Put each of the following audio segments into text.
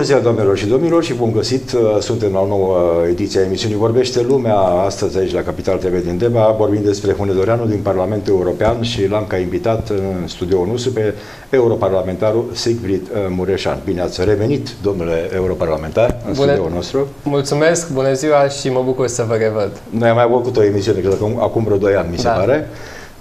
Bună ziua, doamnelor și domnilor, și bun găsit! Suntem la o nouă ediție a emisiunii Vorbește Lumea, astăzi aici la Capital TV din Deba, vorbim despre Hunedoreanu din Parlamentul European și l-am ca invitat în studioul nostru pe europarlamentarul Sigrid Mureșan. Bine ați revenit, domnule europarlamentar, în bună, studioul nostru. Mulțumesc, bună ziua și mă bucur să vă revăd. Noi am mai făcut o emisiune, cred că acum vreo 2 ani, mi se da. pare.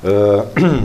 Uh,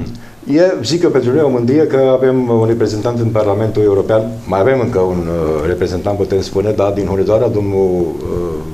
E, zic că pentru noi o mândrie că avem un reprezentant în Parlamentul European, mai avem încă un uh, reprezentant, putem spune, da, din Hunedoara, domnul uh,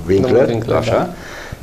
Winkler, domnul Winkler așa. Da.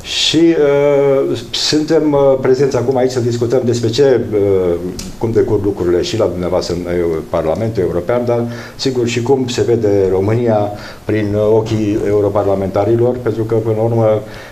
Și uh, suntem uh, prezenți acum aici să discutăm despre ce, uh, cum decurg lucrurile și la dumneavoastră în uh, Parlamentul European, dar sigur și cum se vede România prin ochii europarlamentarilor, pentru că până la urmă Uh,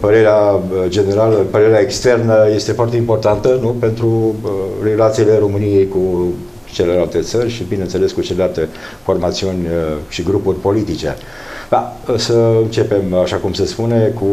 părerea uh, generală, părerea externă este foarte importantă nu? pentru uh, relațiile României cu celelalte țări și, bineînțeles, cu celelalte formațiuni și grupuri politice. Da, să începem, așa cum se spune, cu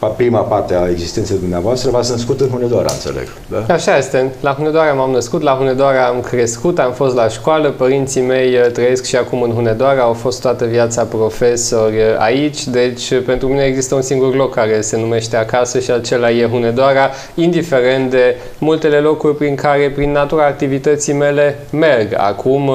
uh, prima parte a existenței dumneavoastră. V-ați născut în Hunedoara, înțeleg. Da? Așa este. La Hunedoara m-am născut, la Hunedoara am crescut, am fost la școală, părinții mei uh, trăiesc și acum în Hunedoara, au fost toată viața profesori uh, aici, deci pentru mine există un singur loc care se numește acasă și acela e Hunedoara, indiferent de multele locuri prin care, prin natura activității mele, merg. Acum,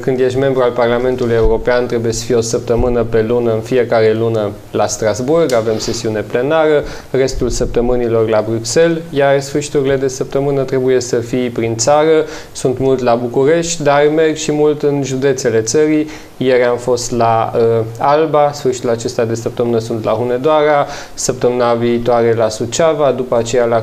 când ești membru al Parlamentului European, trebuie să fie o săptămână săptămână pe lună, în fiecare lună la Strasburg, avem sesiune plenară, restul săptămânilor la Bruxelles, iar sfârșiturile de săptămână trebuie să fii prin țară, sunt mult la București, dar merg și mult în județele țării. Ieri am fost la uh, Alba, sfârșitul acesta de săptămână sunt la Hunedoara, săptămâna viitoare la Suceava, după aceea la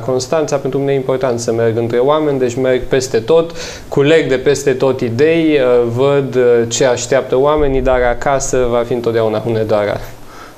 Constanța. Pentru mine e important să merg între oameni, deci merg peste tot, culeg de peste tot idei, uh, văd uh, ce așteaptă oamenii, dar acasă va fi întotdeauna Hunedoara.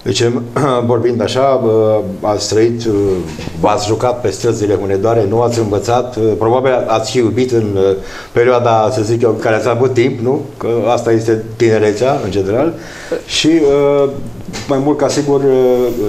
Deci, vorbind așa, ați trăit, v-ați jucat pe străzile Hunedoare, nu ați învățat, probabil ați și iubit în perioada, să zic eu, în care ați avut timp, nu? Că asta este tinerețea, în general. Și mai mult ca sigur,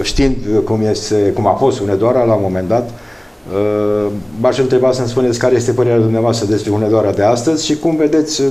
știind cum, este, cum a fost Hunedoara la un moment dat, v-aș întreba să-mi spuneți care este părerea dumneavoastră despre Hunedoara de astăzi și cum vedeți,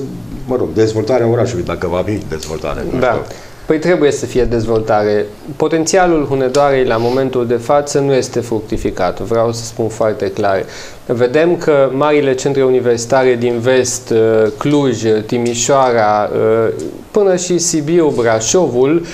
mă rog, dezvoltarea orașului, dacă va fi dezvoltare. Da. Știu. Păi trebuie să fie dezvoltare. Potențialul Hunedoarei la momentul de față nu este fructificat, vreau să spun foarte clar. Vedem că marile centre universitare din vest, uh, Cluj, Timișoara, uh, până și Sibiu, Brașovul,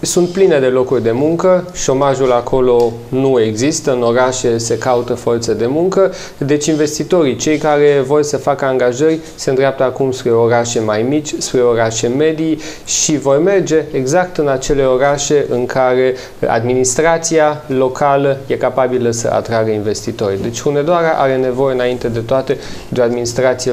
sunt pline de locuri de muncă, șomajul acolo nu există, în orașe se caută forță de muncă, deci investitorii, cei care vor să facă angajări, se îndreaptă acum spre orașe mai mici, spre orașe medii și vor merge exact în acele orașe în care administrația locală e capabilă să atragă investitori. Deci Hunedoara are nevoie înainte de toate de o administrație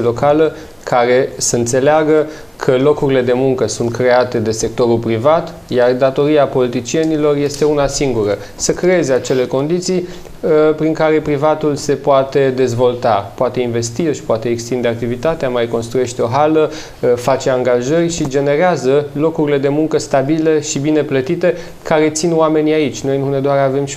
locală care să înțeleagă că locurile de muncă sunt create de sectorul privat, iar datoria politicienilor este una singură, să creeze acele condiții uh, prin care privatul se poate dezvolta, poate investi, și poate extinde activitatea, mai construiește o hală, uh, face angajări și generează locurile de muncă stabile și bine plătite care țin oamenii aici. Noi în Hunedoara avem și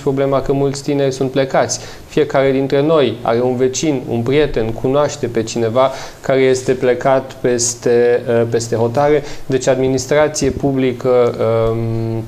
problema că mulți tineri sunt plecați. Fiecare dintre noi are un vecin, un prieten, cunoaște pe cineva care este plecat peste, uh, peste hotare. Deci administrație publică um,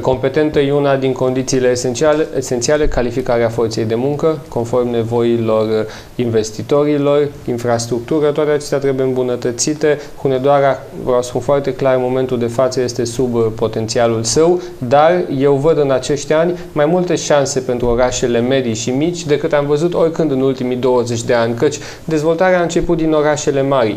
competentă e una din condițiile esențiale, esențiale, calificarea forței de muncă, conform nevoilor investitorilor, infrastructură, toate acestea trebuie îmbunătățite. Hunedoara, vreau să spun foarte clar, în momentul de față este sub potențialul său, dar eu văd în acești ani mai multe șanse pentru orașele medii și mici decât am văzut oricând în ultimii 20 de ani, căci dezvoltarea a început din orașele mari.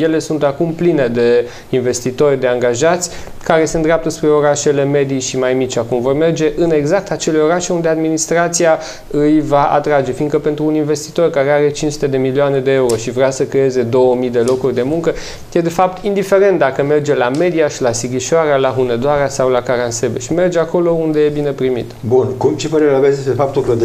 Ele sunt acum pline de investitori, de angajați, care se îndreaptă spre orașele medii și mai mici. Acum vor merge în exact acele orașe unde administrația îi va atrage, fiindcă pentru un investitor care are 500 de milioane de euro și vrea să creeze 2000 de locuri de muncă, e de fapt indiferent dacă merge la Media și la Sighișoara, la Hunedoara sau la Caransebeș. Merge acolo unde e bine primit. Bun. Cum ce părere aveți despre faptul că, de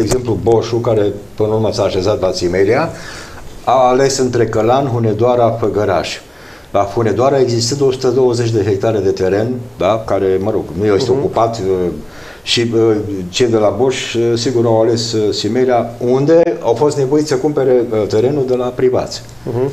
exemplu, Boșu, care până la urmă s-a așezat la Simeria, a ales între Călan, Hunedoara, Făgăraș. La Funedoara există 120 de hectare de teren, da, care, mă rog, nu este uh-huh. ocupat uh, și uh, cei de la Bosch, uh, sigur, au ales Simeria, unde au fost nevoiți să cumpere terenul de la privați. Uh-huh.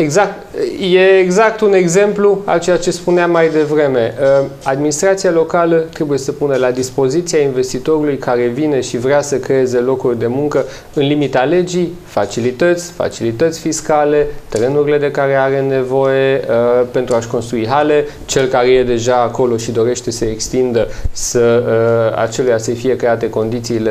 Exact. E exact un exemplu al ceea ce spuneam mai devreme. Uh, administrația locală trebuie să pună la dispoziția investitorului care vine și vrea să creeze locuri de muncă în limita legii, facilități, facilități fiscale, terenurile de care are nevoie uh, pentru a-și construi hale, cel care e deja acolo și dorește să extindă, să uh, acelea să fie create condițiile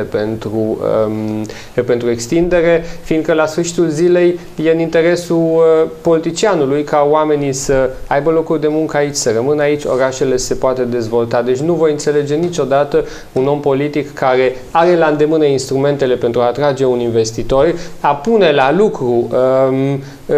pentru, um, pentru extindere, fiindcă la sfârșitul zilei e în interesul uh, politicianului ca oamenii să aibă locuri de muncă aici, să rămână aici, orașele se poate dezvolta. Deci nu voi înțelege niciodată un om politic care are la îndemână instrumentele pentru a atrage un investitor, a pune la lucru um, uh,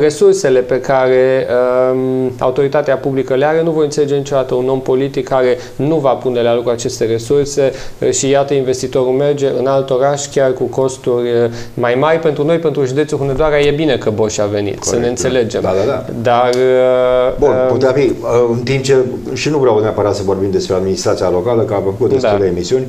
resursele pe care um, autoritatea publică le are, nu voi înțelege niciodată un om politic care nu va pune la lucru aceste resurse uh, și iată investitorul merge în alt oraș chiar cu costuri uh, mai mari pentru noi, pentru județul Hunedoara e bine că Boș a venit, Corect, să ne da. înțelegem. Da, da, da. Dar uh, Bun, uh, putea fi, uh, în timp ce și nu vreau neapărat să vorbim despre administrația locală, că am făcut destule da. emisiuni,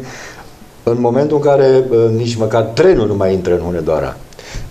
în momentul în care uh, nici măcar trenul nu mai intră în Hunedoara,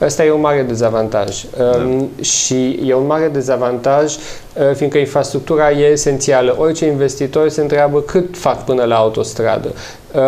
Ăsta e un mare dezavantaj. Da. Um, și e un mare dezavantaj uh, fiindcă infrastructura e esențială. Orice investitor se întreabă cât fac până la autostradă.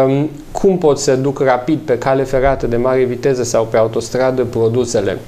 Um, cum pot să duc rapid pe cale ferată de mare viteză sau pe autostradă produsele.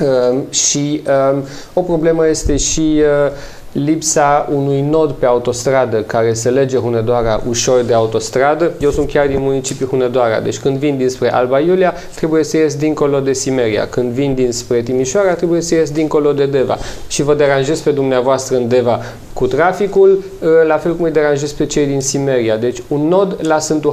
Um, și um, o problemă este și uh, lipsa unui nod pe autostradă care să lege Hunedoara ușor de autostradă. Eu sunt chiar din municipiul Hunedoara, deci când vin dinspre Alba Iulia, trebuie să ies dincolo de Simeria. Când vin dinspre Timișoara, trebuie să ies dincolo de Deva. Și vă deranjez pe dumneavoastră în Deva cu traficul, ă, la fel cum îi deranjez pe cei din Simeria. Deci un nod la Sfântul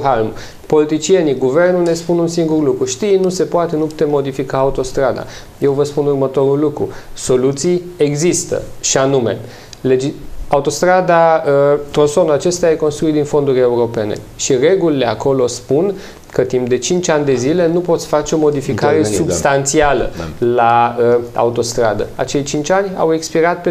Halm. Politicienii, guvernul ne spun un singur lucru. Știi, nu se poate, nu putem modifica autostrada. Eu vă spun următorul lucru. Soluții există și anume Legi Autostrada, uh, tronsonul acesta e construit din fonduri europene și regulile acolo spun că timp de 5 ani de zile nu poți face o modificare Intervenit, da. substanțială da. la uh, autostradă. Acei 5 ani au expirat pe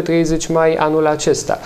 30 mai anul acesta.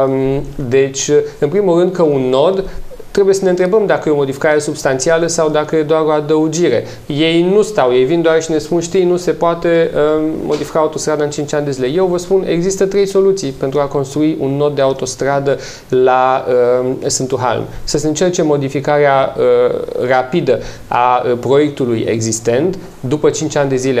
Um, deci, în primul rând că un nod trebuie să ne întrebăm dacă e o modificare substanțială sau dacă e doar o adăugire. Ei nu stau, ei vin doar și ne spun, știi, nu se poate uh, modifica autostrada în 5 ani de zile. Eu vă spun, există trei soluții pentru a construi un nod de autostradă la uh, Sfântul Halm. Să se încerce modificarea uh, rapidă a uh, proiectului existent, după 5 ani de zile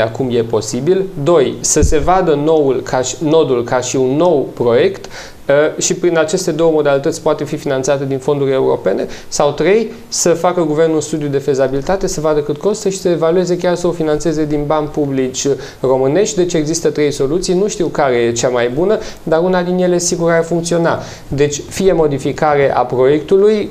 acum e posibil. Doi, să se vadă noul ca și, nodul ca și un nou proiect Uh, și prin aceste două modalități poate fi finanțată din fonduri europene sau trei, să facă guvernul un studiu de fezabilitate, să vadă cât costă și să evalueze chiar să o finanțeze din bani publici românești. Deci există trei soluții, nu știu care e cea mai bună, dar una din ele sigur ar funcționa. Deci fie modificare a proiectului,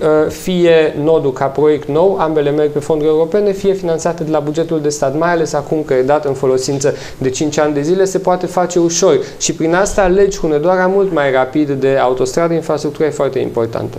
uh, fie nodul ca proiect nou, ambele merg pe fonduri europene, fie finanțate de la bugetul de stat, mai ales acum că e dat în folosință de 5 ani de zile, se poate face ușor și prin asta legi Hunedoara mult mai rapid rapid de autostradă, infrastructura e foarte importantă.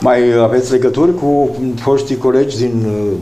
Mai aveți legături cu foștii colegi din uh,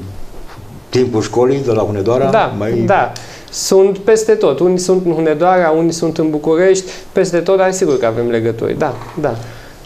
timpul școlii de la Hunedoara? Da, mai... da. Sunt peste tot. Unii sunt în Hunedoara, unii sunt în București, peste tot, dar sigur că avem legături. Da, da.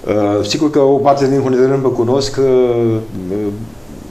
Uh, sigur că o parte din Hunedoara mă cunosc uh, uh,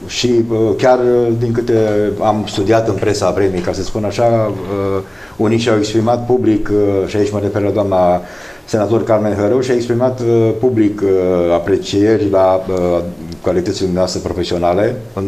și uh, chiar din câte am studiat în presa vremii, ca să spun așa, uh, unii și-au exprimat public, uh, și aici mă refer la doamna senator Carmen Hărău și a exprimat uh, public uh, aprecieri la uh, calitățile noastre profesionale în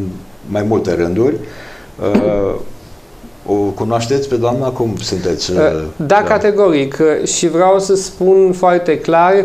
mai multe rânduri. Uh, o cunoașteți pe doamna? Cum sunteți? Uh, da, da, categoric. Și vreau să spun foarte clar, um,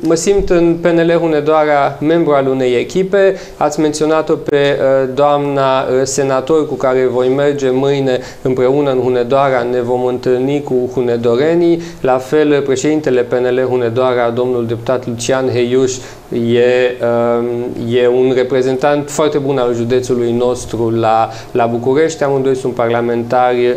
mă simt în PNL Hunedoara membru al unei echipe. Ați menționat-o pe uh, doamna uh, senator cu care voi merge mâine împreună în Hunedoara. Ne vom întâlni cu hunedorenii. La fel, președintele PNL Hunedoara, domnul deputat Lucian Heiuș, e, um, e un reprezentant foarte bun al județului nostru la, la București. Amândoi sunt parlamentari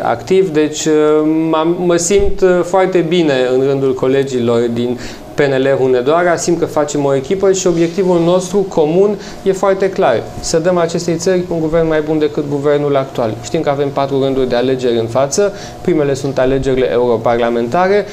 activi, deci uh, mă simt uh, foarte bine în rândul colegilor din PNL Hunedoara, simt că facem o echipă și obiectivul nostru comun e foarte clar. Să dăm acestei țări un guvern mai bun decât guvernul actual. Știm că avem patru rânduri de alegeri în față. Primele sunt alegerile europarlamentare,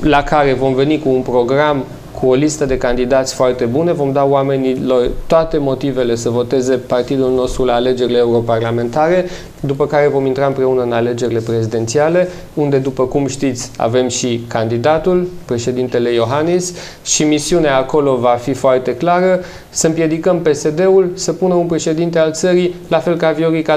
la care vom veni cu un program cu o listă de candidați foarte bune, vom da oamenilor toate motivele să voteze partidul nostru la alegerile europarlamentare după care vom intra împreună în alegerile prezidențiale, unde, după cum știți, avem și candidatul, președintele Iohannis, și misiunea acolo va fi foarte clară, să împiedicăm PSD-ul să pună un președinte al țării, la fel ca Viorica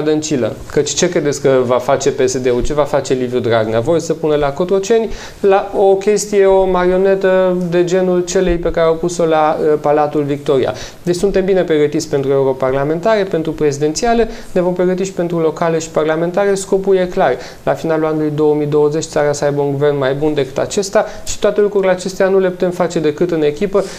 Dăncilă. Căci ce credeți că va face PSD-ul? Ce va face Liviu Dragnea? Voi să pună la Cotroceni la o chestie, o marionetă de genul celei pe care au pus-o la uh, Palatul Victoria. Deci suntem bine pregătiți pentru europarlamentare, pentru prezidențiale, ne vom pregăti și pentru locale și parlamentare. Scopul e clar. La finalul anului 2020 țara să aibă un guvern mai bun decât acesta și toate lucrurile acestea nu le putem face decât în echipă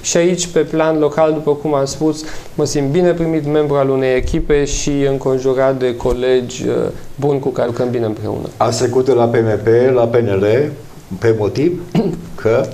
și aici, pe plan local, după cum am spus, mă simt bine primit membru al unei echipe și înconjurat de colegi uh, buni cu care lucrăm bine împreună. Ați trecut la PMP, la PNL, pe motiv că...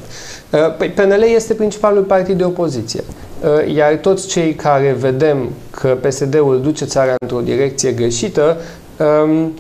Uh, păi PNL este principalul partid de opoziție. Uh, iar toți cei care vedem că PSD-ul duce țara într-o direcție greșită, um,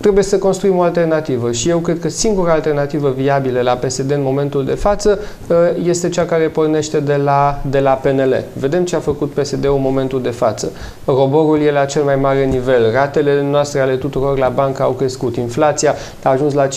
trebuie să construim o alternativă și eu cred că singura alternativă viabilă la PSD în momentul de față uh, este cea care pornește de la, de la PNL. Vedem ce a făcut PSD-ul în momentul de față. Roborul e la cel mai mare nivel, ratele noastre ale tuturor la bancă au crescut, inflația a ajuns la 5%,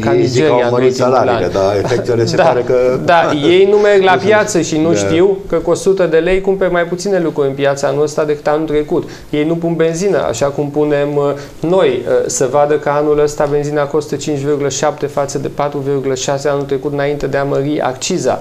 ca Nigeria în salariile, dar efectele se da, pare că... Da, ei nu merg la piață și nu da. știu că cu 100 de lei cumperi mai puține lucruri în piața anul ăsta decât anul trecut. Ei nu pun benzină, așa cum punem uh, noi, uh, să vadă că anul ăsta benzina costă 5,7 față de 4,6 anul trecut înainte de a mări acciza.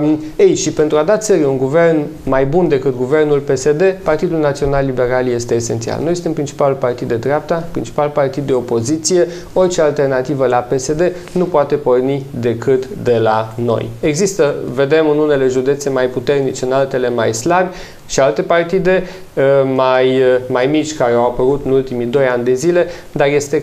Um, ei, și pentru a da țării un guvern mai bun decât guvernul PSD, Partidul Național Liberal este esențial. Noi suntem principalul partid de dreapta, principal partid de opoziție, orice alternativă la PSD nu poate porni decât de la noi. Există, vedem în unele județe mai puternice, în altele mai slabi, și alte partide uh, mai, uh, mai mici care au apărut în ultimii doi ani de zile, dar este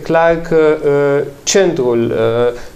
clar că uh, centrul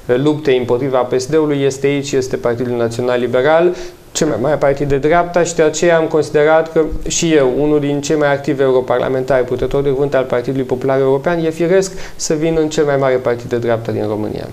luptei împotriva PSD-ului este aici, este Partidul Național Liberal, cel mai mare partid de dreapta și de aceea am considerat că și eu, unul din cei mai activi europarlamentari, purtător de cuvânt al Partidului Popular European, e firesc să vin în cel mai mare partid de dreapta din România.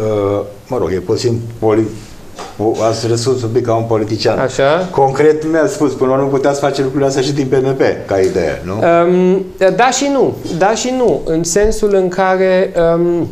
mă rog, e puțin poli ați răspuns un pic ca un politician. Așa. Concret mi-a spus, până nu puteați face lucrurile astea și din PNP, ca idee, nu? Um, da și nu. Da și nu. În sensul în care um,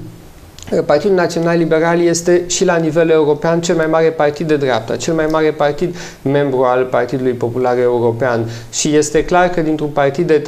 Partidul Național Liberal este și la nivel european cel mai mare partid de dreapta, cel mai mare partid membru al Partidului Popular European și este clar că dintr-un partid de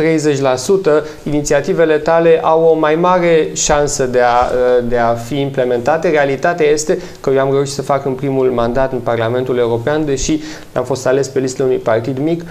30%, inițiativele tale au o mai mare șansă de a, de a fi implementate. Realitatea este că eu am reușit să fac în primul mandat în Parlamentul European, deși am fost ales pe listele unui partid mic,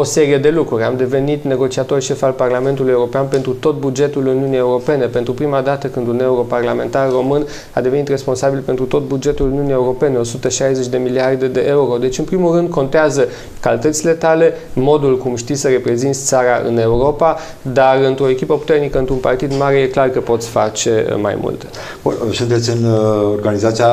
o serie de lucruri. Am devenit negociator șef al Parlamentului European pentru tot bugetul Uniunii Europene. Pentru prima dată când un europarlamentar român a devenit responsabil pentru tot bugetul Uniunii Europene, 160 de miliarde de euro. Deci, în primul rând, contează calitățile tale, modul cum știi să reprezinți țara în Europa, dar într-o echipă puternică, într-un partid mare, e clar că poți face mai multe. Bun, sunteți în uh, organizația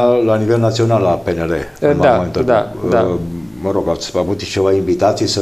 la nivel național la PNL. Da, da, da. Mă rog, ați avut și ceva invitații să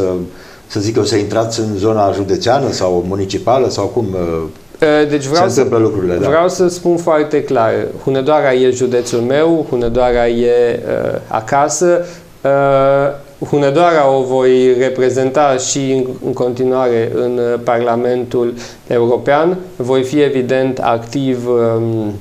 să zic eu, să intrați în zona județeană sau municipală sau cum uh, deci vreau se întâmplă să, lucrurile? Da. Vreau să spun foarte clar, Hunedoara e județul meu, Hunedoara e uh, acasă, uh, Hunedoara o voi reprezenta și în, în continuare în uh, Parlamentul European, voi fi evident activ um,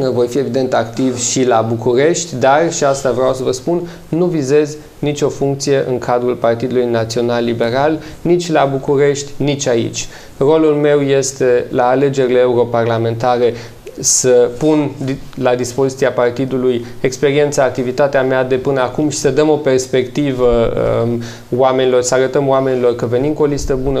voi fi evident activ și la București, dar, și asta vreau să vă spun, nu vizez nicio funcție în cadrul Partidului Național Liberal, nici la București, nici aici. Rolul meu este la alegerile europarlamentare să pun la dispoziția partidului experiența, activitatea mea de până acum și să dăm o perspectivă um, oamenilor, să arătăm oamenilor că venim cu o listă bună,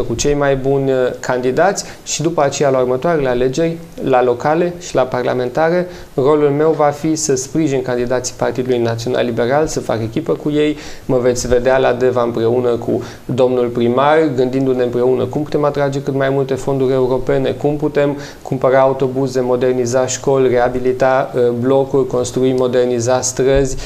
cu cei mai buni uh, candidați și după aceea la următoarele alegeri, la locale și la parlamentare, rolul meu va fi să sprijin candidații Partidului Național Liberal, să fac echipă cu ei, mă veți vedea la DEVA împreună cu domnul primar, gândindu-ne împreună cum putem atrage cât mai multe fonduri europene, cum putem cumpăra autobuze modernizate moderniza școli, reabilita uh, blocuri, construi, moderniza străzi,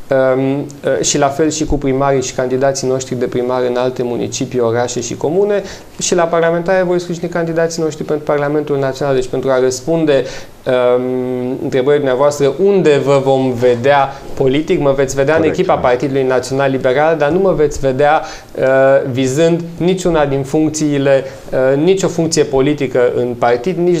um, uh, și la fel și cu primarii și candidații noștri de primar în alte municipii, orașe și comune, și la parlamentare voi sprijini candidații noștri pentru Parlamentul Național, deci pentru a răspunde um, întrebării dumneavoastră unde vă vom vedea politic, mă veți vedea Corect, în echipa da. Partidului Național Liberal, dar nu mă veți vedea uh, vizând niciuna din funcțiile, uh, nicio funcție politică în partid, nici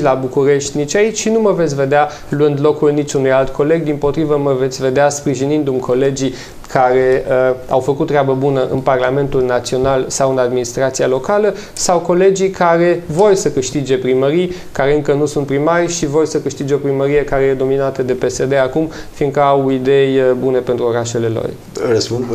la București, nici aici și nu mă veți vedea luând locul niciunui alt coleg, din potrivă mă veți vedea sprijinind-mi colegii care uh, au făcut treabă bună în Parlamentul Național sau în administrația locală sau colegii care vor să câștige primării, care încă nu sunt primari și vor să câștige o primărie care e dominată de PSD acum, fiindcă au idei uh, bune pentru orașele lor.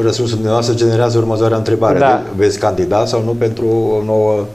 răspunsul dumneavoastră generează următoarea întrebare. Da. Veți candida sau nu pentru o nouă uh,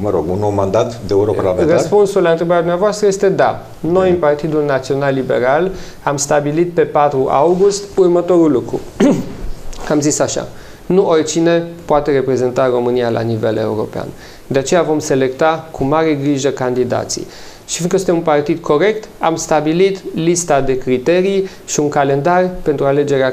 mă rog, un nou mandat de europarlamentar? Răspunsul la întrebarea dumneavoastră este da. Noi, în Partidul Național Liberal, am stabilit pe 4 august următorul lucru. am zis așa, nu oricine poate reprezenta România la nivel european. De aceea vom selecta cu mare grijă candidații. Și fiindcă suntem un partid corect, am stabilit lista de criterii și un calendar pentru alegerea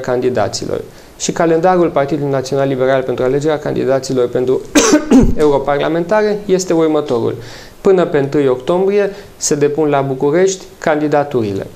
candidaților. Și calendarul Partidului Național Liberal pentru alegerea candidaților pentru europarlamentare este următorul. Până pe 1 octombrie se depun la București candidaturile.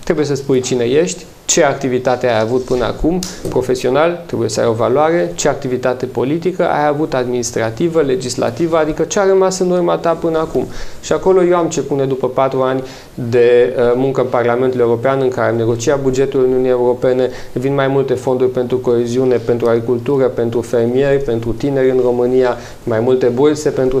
Trebuie să spui cine ești, ce activitate ai avut până acum, profesional, trebuie să ai o valoare, ce activitate politică ai avut, administrativă, legislativă, adică ce a rămas în urma ta până acum. Și acolo eu am ce pune după patru ani de uh, muncă în Parlamentul European, în care am negociat bugetul Uniunii Europene, vin mai multe fonduri pentru coeziune, pentru agricultură, pentru fermieri, pentru tineri în România, mai multe burse pentru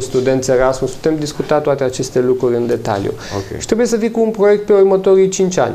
studenți Erasmus. Putem discuta toate aceste lucruri în detaliu. Okay. Și trebuie să vii cu un proiect pe următorii 5 ani.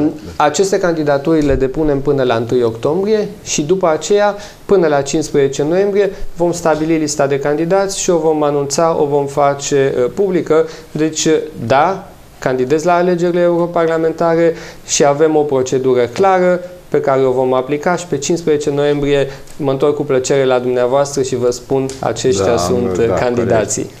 Aceste candidaturi le depunem până la 1 octombrie și după aceea, până la 15 noiembrie, vom stabili lista de candidați și o vom anunța, o vom face uh, publică. Deci, da, candidez la alegerile europarlamentare și avem o procedură clară pe care o vom aplica și pe 15 noiembrie mă întorc cu plăcere la dumneavoastră și vă spun aceștia da, sunt da, candidații. Corect.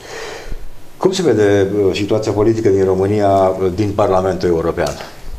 Cum se vede uh, situația politică din România uh, din Parlamentul European?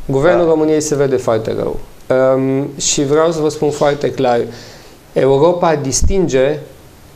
Guvernul da. României se vede foarte rău. Um, și vreau să vă spun foarte clar, Europa distinge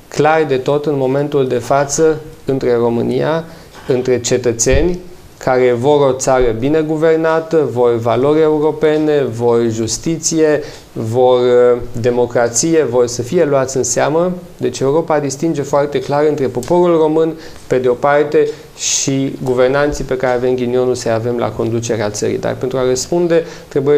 clar de tot în momentul de față între România, între cetățeni care vor o țară bine guvernată, vor valori europene, vor justiție, vor uh, democrație, vor să fie luați în seamă. Deci Europa distinge foarte clar între poporul român, pe de o parte, și guvernanții pe care avem ghinionul să avem la conducerea țării. Dar pentru a răspunde trebuie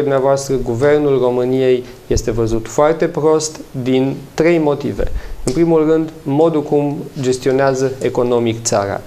dumneavoastră, guvernul României este văzut foarte prost din trei motive. În primul rând, modul cum gestionează economic țara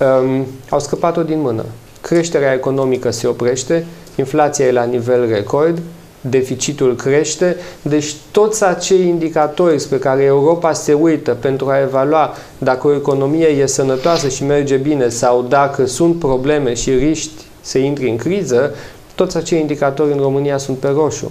um, au scăpat-o din mână. Creșterea economică se oprește, inflația e la nivel record, deficitul crește, deci toți acei indicatori spre care Europa se uită pentru a evalua dacă o economie e sănătoasă și merge bine sau dacă sunt probleme și riști să intri în criză, toți acei indicatori în România sunt pe roșu.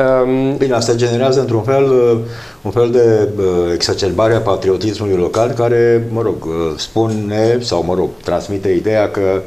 Um, Bine, asta generează într-un fel uh, un fel de uh, exacerbare a patriotismului local care, mă rog, uh, spune sau, mă rog, transmite ideea că,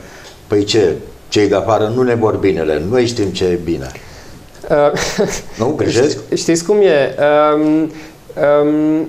păi ce, cei de afară nu ne vor binele, noi știm ce e bine. Uh, nu, greșesc? Știți cum e? Um, um,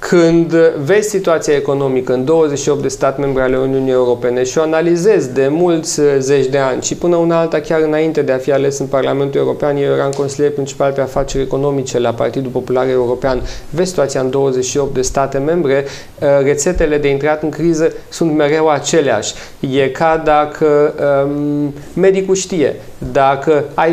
când vezi situația economică în 28 de stat membre ale Uniunii Europene și o analizezi de mulți uh, zeci de ani și până una alta chiar înainte de a fi ales în Parlamentul European, eu eram consilier principal pe afaceri economice la Partidul Popular European, vezi situația în 28 de state membre, uh, rețetele de intrat în criză sunt mereu aceleași. E ca dacă um, medicul știe, dacă ai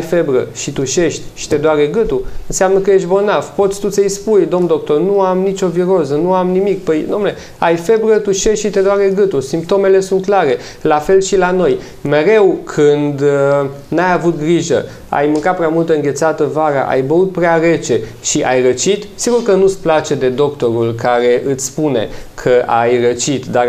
febră și tușești și te doare gâtul, înseamnă că ești bolnav. Poți tu să-i spui, domn doctor, nu am nicio viroză ciroză, nu am nimic. Păi, domnule, ai febră, tușești și te doare gâtul. Simptomele sunt clare. La fel și la noi. Mereu când uh, n-ai avut grijă, ai mâncat prea multă înghețată vara, ai băut prea rece și ai răcit, sigur că nu-ți place de doctorul care îți spune că ai răcit, dar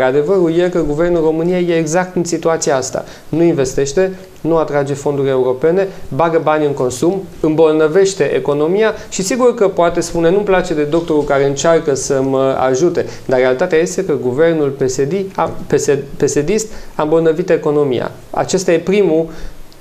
adevărul e că Guvernul României e exact în situația asta. Nu investește, nu atrage fonduri europene, bagă bani în consum, îmbolnăvește economia și sigur că poate spune nu-mi place de doctorul care încearcă să mă ajute, dar realitatea este că guvernul PSD, a, PSD, psd a îmbolnăvit economia. Acesta e primul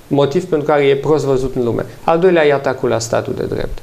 motiv pentru care e prost văzut în lume. Al doilea e atacul la statul de drept.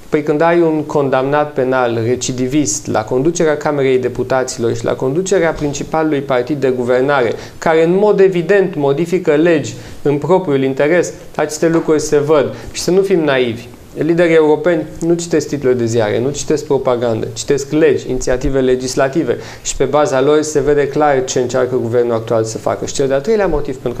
Păi când ai un condamnat penal recidivist la conducerea Camerei Deputaților și la conducerea principalului partid de guvernare, care în mod evident modifică legi în propriul interes, aceste lucruri se văd și să nu fim naivi. Liderii europeni nu citesc titluri de ziare, nu citesc propagandă, citesc legi, inițiative legislative și pe baza lor se vede clar ce încearcă guvernul actual să facă. Și cel de-al treilea motiv pentru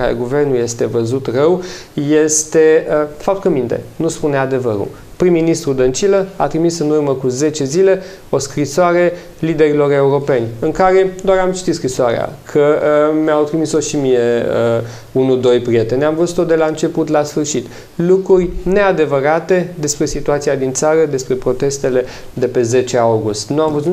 care guvernul este văzut rău este uh, faptul că minte, nu spune adevărul prim-ministru Dăncilă a trimis în urmă cu 10 zile o scrisoare liderilor europeni, în care doar am citit scrisoarea, că uh, mi-au trimis-o și mie uh, unul, doi prieteni. Am văzut-o de la început la sfârșit. Lucruri neadevărate despre situația din țară, despre protestele de pe 10 august. Nu am văzut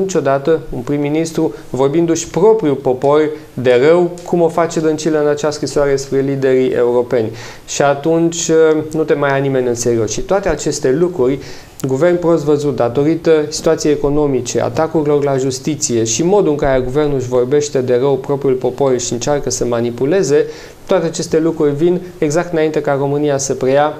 niciodată un prim-ministru vorbindu-și propriul popor de rău, cum o face Dăncilă în acea scrisoare spre liderii europeni. Și atunci uh, nu te mai ia nimeni în serios. Și toate aceste lucruri guvern prost văzut datorită situației economice, atacurilor la justiție și modul în care guvernul își vorbește de rău propriul popor și încearcă să manipuleze, toate aceste lucruri vin exact înainte ca România să preia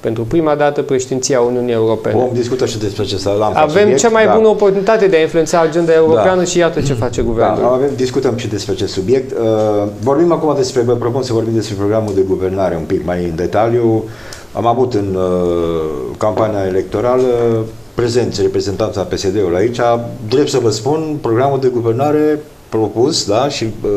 pentru prima dată președinția Uniunii Europene. Vom discuta și despre ce să Avem subiect, cea mai da. bună oportunitate de a influența agenda europeană da. și iată ce face guvernul. Da, avem, discutăm și despre acest subiect. Uh, vorbim acum despre, vă propun să vorbim despre programul de guvernare un pic mai în detaliu. Am avut în uh, campania electorală prezenți reprezentanța PSD-ului aici. Drept să vă spun, programul de guvernare propus da, și uh,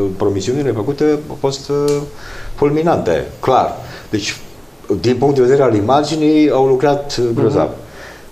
promisiunile făcute au fost uh, fulminante, clar. Deci, din punct de vedere al imaginii, au lucrat uh, grozav. Uh-huh.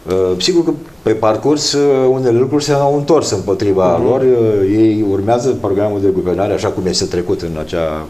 Uh, sigur că pe parcurs uh, unele lucruri se au întors împotriva uh-huh. lor. Uh, ei urmează programul de guvernare așa cum este trecut în acea,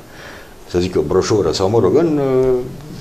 să zic eu, broșură sau, mă rog, în uh,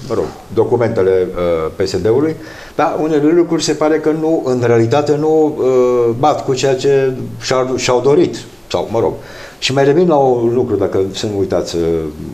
mă rog, documentele uh, PSD-ului, dar unele lucruri se pare că nu, în realitate nu uh, bat cu ceea ce și-au, și-au dorit, sau mă rog. Și mai revin la un lucru, dacă să nu uitați, uh,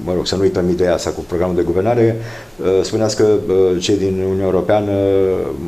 mă rog, să nu uităm ideea asta cu programul de guvernare, uh, spuneați că uh, cei din Uniunea Europeană,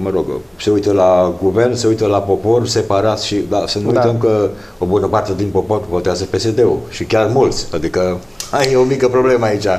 mă rog, se uită la guvern, se uită la popor separat și da, să nu da. uităm că o bună parte din popor votează PSD-ul și chiar mulți, adică Ai, e o mică problemă aici. Uh,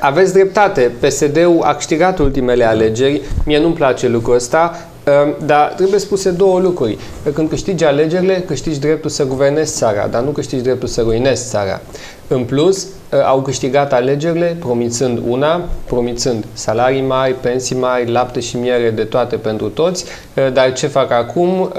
aveți dreptate. PSD-ul a câștigat ultimele alegeri. Mie nu-mi place lucrul ăsta. Uh, dar trebuie spuse două lucruri. Când câștigi alegerile, câștigi dreptul să guvernezi țara, dar nu câștigi dreptul să ruinezi țara. În plus, uh, au câștigat alegerile promițând una, promițând salarii mari, pensii mari, lapte și miere de toate pentru toți, uh, dar ce fac acum?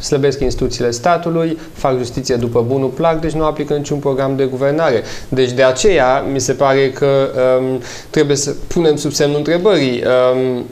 Slăbesc instituțiile statului, fac justiție după bunul plac, deci nu aplică niciun program de guvernare. Deci de aceea mi se pare că um, trebuie să punem sub semnul întrebării um,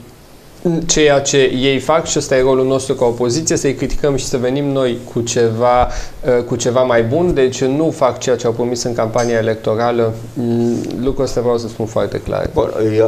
ceea ce ei fac și ăsta e rolul nostru ca opoziție, să-i criticăm și să venim noi cu ceva, uh, cu ceva mai bun, deci nu fac ceea ce au promis în campania electorală. Mm, lucrul ăsta vreau să spun foarte clar. Bun, e,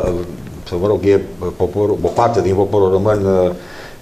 să vă rog, e poporul, o parte din poporul român uh,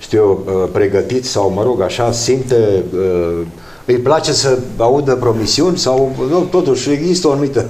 știu eu, uh, pregătit sau, mă rog, așa, simte, îi place să audă promisiuni sau, nu, totuși există o anumită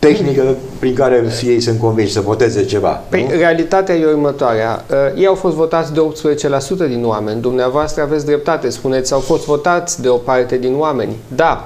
tehnică prin care ei sunt convinși să voteze ceva. Păi, nu? realitatea e următoarea. Uh, ei au fost votați de 18% din oameni. Dumneavoastră aveți dreptate. Spuneți, au fost votați de o parte din oameni. Da.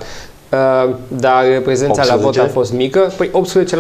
Uh, dar prezența 18? la vot a fost mică. Păi 18%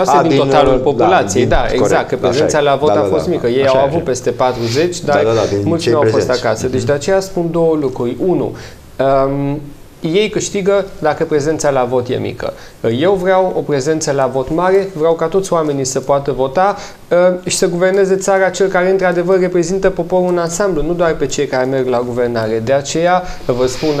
a, din, din totalul da, populației, da, da exact, că prezența la vot da, da, a fost da, mică. Ei au avut așa. peste 40, dar da, da, da, mulți nu au fost acasă. Deci de aceea spun două lucruri. Unu, um, ei câștigă dacă prezența la vot e mică. Eu vreau o prezență la vot mare, vreau ca toți oamenii să poată vota uh, și să guverneze țara cel care într-adevăr reprezintă poporul în ansamblu, nu doar pe cei care merg la guvernare. De aceea vă spun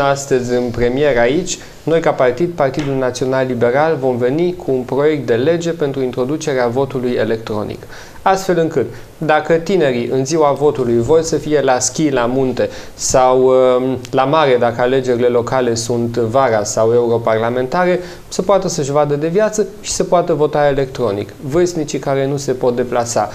astăzi în premier aici, noi ca partid, Partidul Național Liberal, vom veni cu un proiect de lege pentru introducerea votului electronic astfel încât dacă tinerii în ziua votului vor să fie la schi la munte sau uh, la mare dacă alegerile locale sunt vara sau europarlamentare, să poată să-și vadă de viață și să poată vota electronic. Vârstnicii care nu se pot deplasa,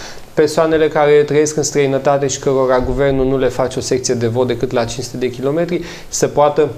persoanele care trăiesc în străinătate și cărora guvernul nu le face o secție de vot decât la 500 de kilometri, să poată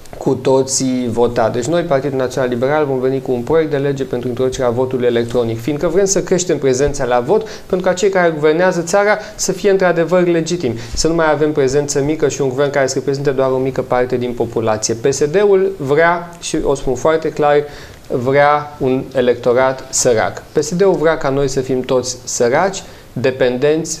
cu toții vota. Deci noi, Partidul Național Liberal, vom veni cu un proiect de lege pentru introducerea votului electronic, fiindcă vrem să creștem prezența la vot, pentru ca cei care guvernează țara să fie într-adevăr legitimi, să nu mai avem prezență mică și un guvern care să reprezinte doar o mică parte din populație. PSD-ul vrea, și o spun foarte clar, vrea un electorat sărac. PSD-ul vrea ca noi să fim toți săraci, dependenți,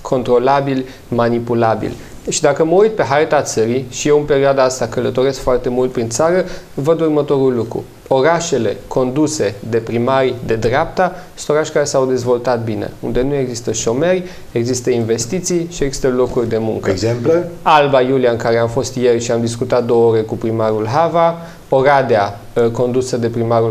controlabili, manipulabili. Și dacă mă uit pe harta țării, și eu în perioada asta călătoresc foarte mult prin țară, văd următorul lucru. Orașele conduse de primari de dreapta sunt orașe care s-au dezvoltat bine, unde nu există șomeri, există investiții și există locuri de muncă. Exemple? Alba Iulia, în care am fost ieri și am discutat două ore cu primarul Hava, Oradea, ă, condusă de primarul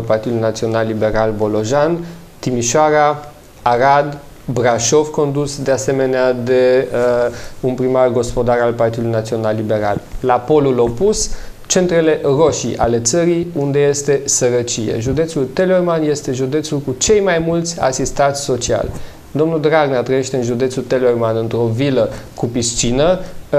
Partidului Național Liberal Bolojan, Timișoara, Arad, Brașov, condus de asemenea de uh, un primar gospodar al Partidului Național Liberal. La polul opus, centrele roșii ale țării, unde este sărăcie. Județul Telorman este județul cu cei mai mulți asistați social. Domnul Dragnea trăiește în județul Telorman, într-o vilă cu piscină. Uh,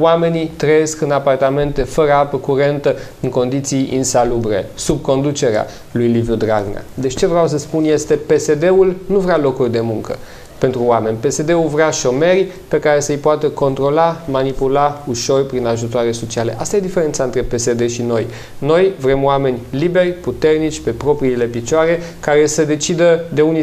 oamenii trăiesc în apartamente fără apă curentă, în condiții insalubre, sub conducerea lui Liviu Dragnea. Deci ce vreau să spun este, PSD-ul nu vrea locuri de muncă pentru oameni. PSD-ul vrea șomeri pe care să-i poată controla, manipula ușor prin ajutoare sociale. Asta e diferența între PSD și noi. Noi vrem oameni liberi, puternici, pe propriile picioare, care să decidă de unii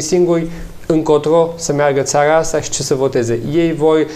singuri încotro să meargă țara asta și ce să voteze. Ei vor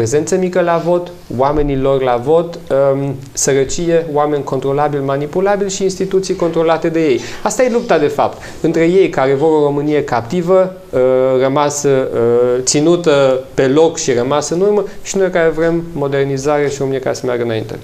prezență mică la vot, oamenii lor la vot, um, sărăcie, oameni controlabili, manipulabili și instituții controlate de ei. Asta e lupta, de fapt, între ei care vor o Românie captivă, uh, rămasă, uh, ținută pe loc și rămasă în urmă, și noi care vrem modernizare și România care să meargă înainte.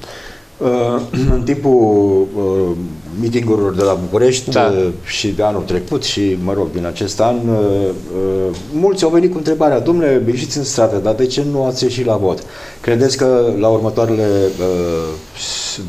Uh, în timpul uh, mitingurilor de la București da. Uh, și de anul trecut și, mă rog, din acest an, mulți au venit cu întrebarea, domnule, ieșiți în stradă, dar de ce nu ați ieșit la vot? Credeți că la următoarele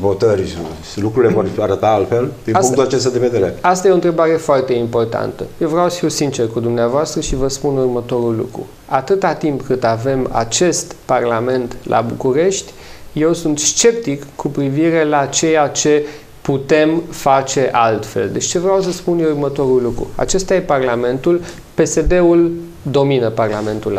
votări lucrurile vor arăta altfel din asta, punctul acesta de vedere? Asta e o întrebare foarte importantă. Eu vreau să fiu sincer cu dumneavoastră și vă spun următorul lucru. Atâta timp cât avem acest Parlament la București, eu sunt sceptic cu privire la ceea ce putem face altfel. Deci ce vreau să spun eu următorul lucru. Acesta e Parlamentul, PSD-ul domină Parlamentul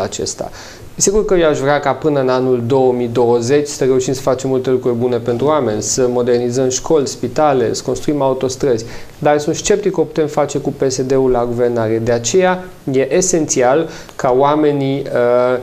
acesta. Sigur că eu aș vrea ca până în anul 2020 să reușim să facem multe lucruri bune pentru oameni, să modernizăm școli, spitale, să construim autostrăzi, dar sunt sceptic că o putem face cu PSD-ul la guvernare. De aceea e esențial ca oamenii uh,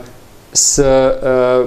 să uh,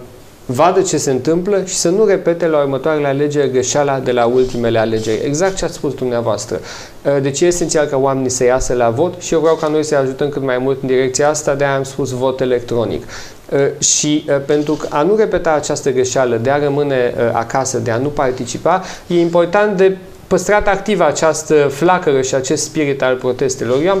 vadă ce se întâmplă și să nu repete la următoarele alegeri greșeala de la ultimele alegeri. Exact ce ați spus dumneavoastră. Uh, deci e esențial ca oamenii să iasă la vot și eu vreau ca noi să ajutăm cât mai mult în direcția asta, de am spus vot electronic. Uh, și uh, pentru a nu repeta această greșeală, de a rămâne acasă, de a nu participa, e important de păstrat activă această flacără și acest spirit al protestelor. Eu am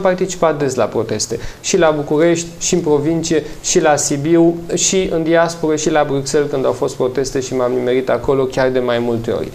participat des la proteste, și la București, și în provincie, și la Sibiu, și în diasporă, și la Bruxelles când au fost proteste și m-am nimerit acolo chiar de mai multe ori.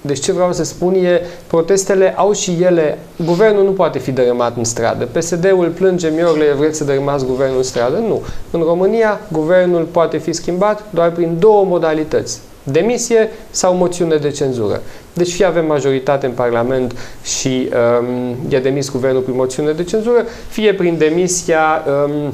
Deci ce vreau să spun e, protestele au și ele, guvernul nu poate fi dărâmat în stradă. PSD-ul plânge, miorle, vreți să dărâmați guvernul în stradă? Nu. În România, guvernul poate fi schimbat doar prin două modalități demisie sau moțiune de cenzură. Deci fie avem majoritate în Parlament și um, e demis guvernul prin moțiune de cenzură, fie prin demisia um,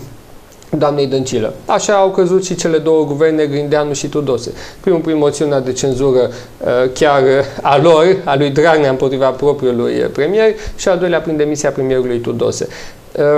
doamnei Dăncilă. Așa au căzut și cele două guverne, Grindeanu și Tudose. Primul prin moțiunea de cenzură uh, chiar a lor, a lui Dragnea împotriva propriului premier și al doilea prin demisia premierului Tudose.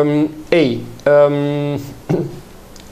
Um, ei, um,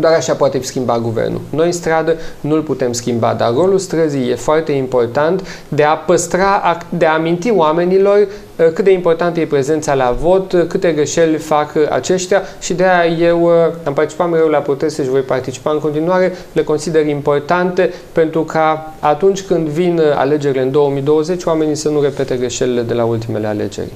doar așa poate schimba guvernul. Noi în stradă nu-l putem schimba, dar rolul străzii e foarte important de a păstra, de a aminti oamenilor uh, cât de importantă e prezența la vot, uh, câte greșeli fac uh, aceștia și de aia eu am participat mereu la proteste și voi participa în continuare, le consider importante pentru ca atunci când vin alegerile în 2020, oamenii să nu repete greșelile de la ultimele alegeri.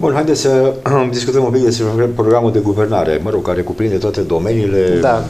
Bun, haideți să discutăm un pic despre programul de guvernare, mă rog, care cuprinde toate domeniile da.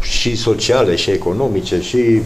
și sociale, și economice, și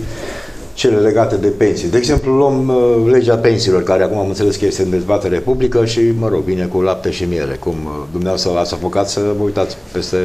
cele legate de pensii. De exemplu, luăm legea pensiilor, care acum am înțeles că este în dezbatere publică și, mă rog, vine cu lapte și miere, cum dumneavoastră ați apucat să vă uitați peste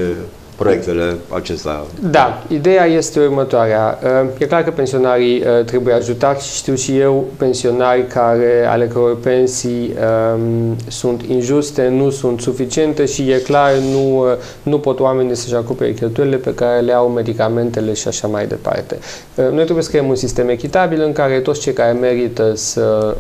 proiectele acestea. Da, ideea este următoarea. Uh, e clar că pensionarii uh, trebuie ajutați și știu și eu pensionari care, ale căror pensii um, sunt injuste, nu sunt suficiente și e clar nu, uh, nu pot oamenii să-și acopere cheltuielile pe care le au medicamentele și așa mai departe. Noi trebuie să creăm un sistem echitabil în care toți cei care merită să,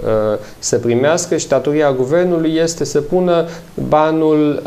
să primească și datoria guvernului este să pună banul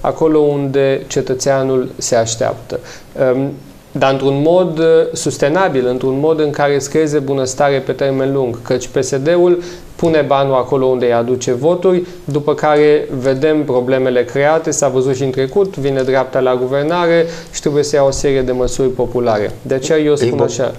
acolo unde cetățeanul se așteaptă. Ehm, dar într-un mod uh, sustenabil, într-un mod în care îți creeze bunăstare pe termen lung, căci PSD-ul pune banul acolo unde îi aduce voturi, după care vedem problemele create, s-a văzut și în trecut, vine dreapta la guvernare și trebuie să ia o serie de măsuri populare. De aceea eu spun așa...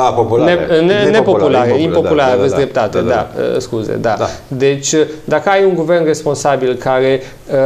A, populare. Ne, ne, nepopulare, impopulare, da, aveți da, dreptate, da, da, da, scuze, da. da. Deci, dacă ai un guvern responsabil care uh,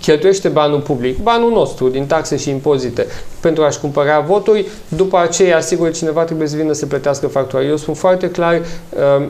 cheltuiește banul public, banul nostru, din taxe și impozite, pentru a-și cumpăra voturi, după aceea, sigur, cineva trebuie să vină să plătească factura. Eu spun foarte clar, uh,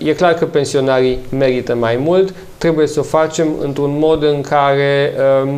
uh, e clar că pensionarii merită mai mult, trebuie să o facem într-un mod în care uh,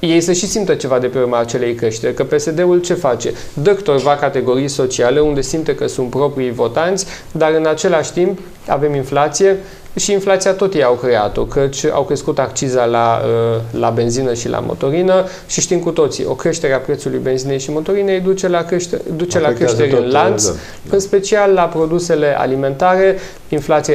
ei să și simtă ceva de pe urma acelei creșteri, că PSD-ul ce face? Dă câtorva categorii sociale unde simte că sunt proprii votanți, dar în același timp avem inflație, și inflația tot ei au creat-o, căci au crescut acciza la, uh, la benzină și la motorină și știm cu toții, o creștere a prețului benzinei și motorinei duce la, crește, duce la creștere în lanț, da. în special la produsele alimentare. Inflația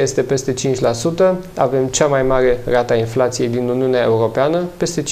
este peste 5%, avem cea mai mare rata inflației din Uniunea Europeană, peste 5%,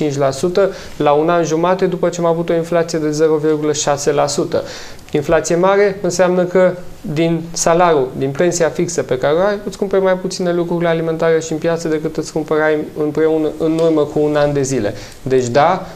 la un an jumate după ce am avut o inflație de 0,6%. Inflație mare înseamnă că din salariul, din pensia fixă pe care o ai, îți cumperi mai puține lucruri alimentare și în piață decât îți cumpărai împreună în urmă cu un an de zile. Deci da,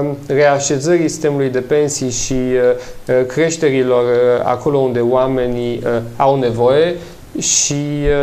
um, reașezării sistemului de pensii și uh, uh, creșterilor uh, acolo unde oamenii au nevoie și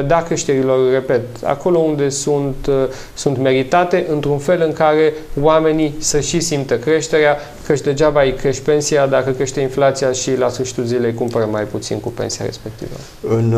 da creșterilor, repet, acolo unde sunt, sunt meritate, într-un fel în care oamenii să și simtă creșterea, căci degeaba îi crești pensia dacă crește inflația și la sfârșitul zilei cumpără mai puțin cu pensia respectivă. În,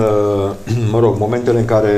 mă rog, momentele în care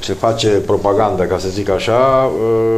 se face propaganda, ca să zic așa,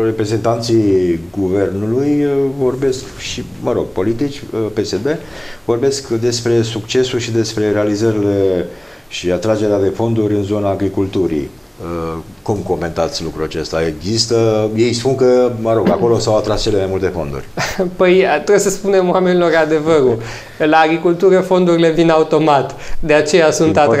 reprezentanții guvernului vorbesc și, mă rog, politici, PSD, vorbesc despre succesul și despre realizările și atragerea de fonduri în zona agriculturii. Uh, cum comentați lucrul acesta? Există, ei spun că, mă rog, acolo s-au atras cele mai multe fonduri. Păi trebuie să spunem oamenilor adevărul. La agricultură fondurile vin automat, de aceea sunt Important,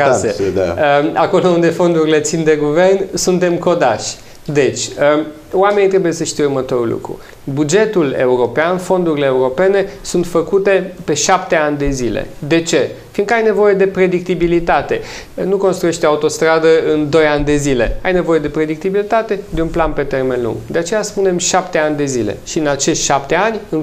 atrase. Da. Uh, acolo unde fondurile țin de guvern, suntem codași. Deci, um, oamenii trebuie să știe următorul lucru. Bugetul european, fondurile europene sunt făcute pe șapte ani de zile. De ce? Fiindcă ai nevoie de predictibilitate. Nu construiești autostradă în doi ani de zile. Ai nevoie de predictibilitate, de un plan pe termen lung. De aceea spunem șapte ani de zile. Și în acești șapte ani, în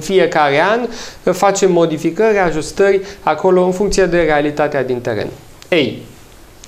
fiecare an, facem modificări, ajustări acolo în funcție de realitatea din teren. Ei,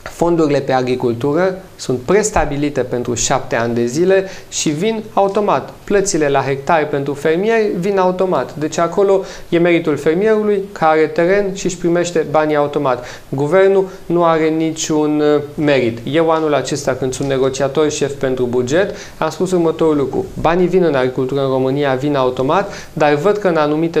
fondurile pe agricultură sunt prestabilite pentru șapte ani de zile și vin automat. Plățile la hectare pentru fermieri vin automat. Deci acolo e meritul fermierului care are teren și își primește banii automat. Guvernul nu are niciun uh, merit. Eu anul acesta când sunt negociator șef pentru buget am spus următorul lucru. Banii vin în agricultură în România, vin automat, dar văd că în anumite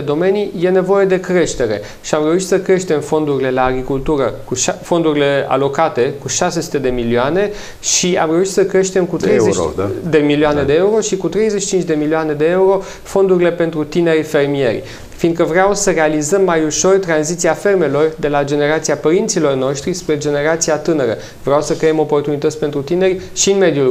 domenii e nevoie de creștere. Și am reușit să creștem fondurile la agricultură, cu fondurile alocate cu 600 de milioane și am reușit să creștem cu 30 de, euro, da? de milioane da. de euro și cu 35 de milioane de euro fondurile pentru tineri fermieri fiindcă vreau să realizăm mai ușor tranziția fermelor de la generația părinților noștri spre generația tânără. Vreau să creăm oportunități pentru tineri și în mediul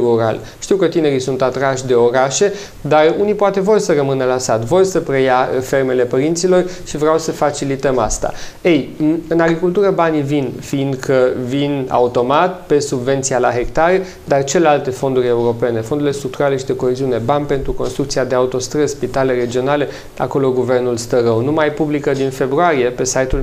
rural. Știu că tinerii sunt atrași de orașe, dar unii poate vor să rămână la sat, vor să preia fermele părinților și vreau să facilităm asta. Ei, în agricultură banii vin, fiindcă vin automat pe subvenția la hectare, dar celelalte fonduri europene, fondurile structurale și de coeziune, bani pentru construcția de autostrăzi, spitale regionale, acolo guvernul stă rău. Nu mai publică din februarie pe site-ul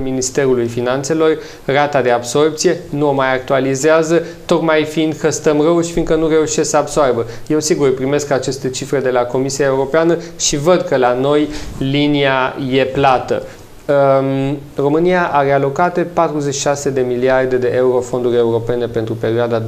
Ministerului Finanțelor rata de absorpție, nu o mai actualizează, tocmai fiindcă stăm rău și fiindcă nu reușesc să absorbă. Eu sigur primesc aceste cifre de la Comisia Europeană și văd că la noi linia e plată. Um, România are alocate 46 de miliarde de euro fonduri europene pentru perioada 2014-2020.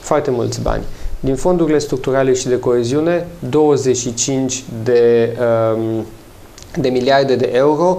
Foarte mulți bani din fondurile structurale și de coeziune, 25 de, um, de miliarde de euro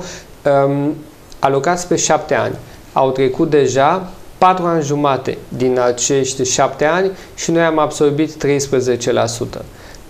um, alocați pe șapte ani. Au trecut deja 4 ani jumate din acești șapte ani și noi am absorbit 13%.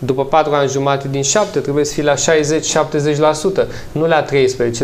După 4 ani jumate din 7 trebuie să fie la 60-70%, nu la 13%.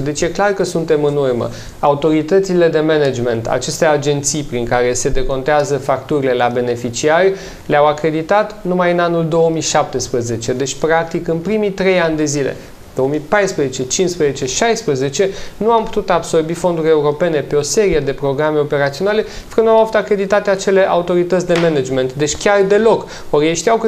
Deci e clar că suntem în urmă. Autoritățile de management, aceste agenții prin care se decontează facturile la beneficiari, le-au acreditat numai în anul 2017. Deci, practic, în primii 3 ani de zile. 2014, 15, 16 nu am putut absorbi fonduri europene pe o serie de programe operaționale, că nu au avut acreditate acele autorități de management. Deci chiar deloc. Ori ei știau că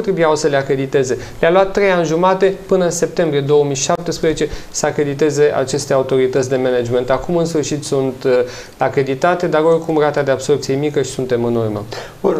trebuiau să le acrediteze. Le-a luat 3 ani jumate până în septembrie 2017 să acrediteze aceste autorități de management. Acum în sfârșit sunt uh, acreditate, dar oricum rata de absorpție e mică și suntem în urmă. Bun,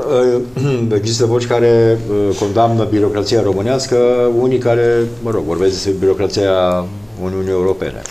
uh, există voci care uh, condamnă birocrația românească, unii care, mă rog, vorbesc despre birocrația Uniunii Europene.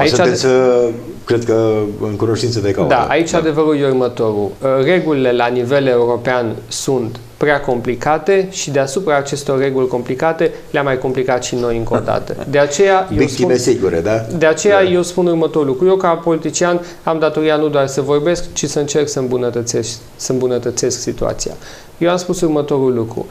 Aici sunteți, de... cred că, în cunoștință de cauză. Da, aici da. adevărul e următorul. Regulile la nivel european sunt prea complicate și deasupra acestor reguli complicate le-am mai complicat și noi încă o dată. De aceea, eu spun, sigure, da? De aceea da. eu spun următorul lucru. Eu, ca politician, am datoria nu doar să vorbesc, ci să încerc să îmbunătățesc, să îmbunătățesc situația. Eu am spus următorul lucru.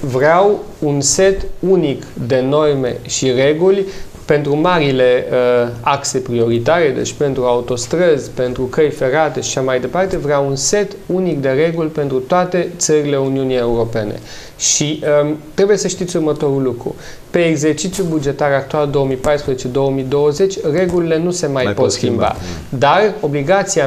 Vreau un set unic de norme și reguli pentru marile uh, axe prioritare, deci pentru autostrăzi, pentru căi ferate și așa mai departe, vreau un set unic de reguli pentru toate țările Uniunii Europene. Și um, trebuie să știți următorul lucru. Pe exercițiul bugetar actual 2014-2020, regulile nu se mai, mai pot schimba. schimba. Mm. Dar obligația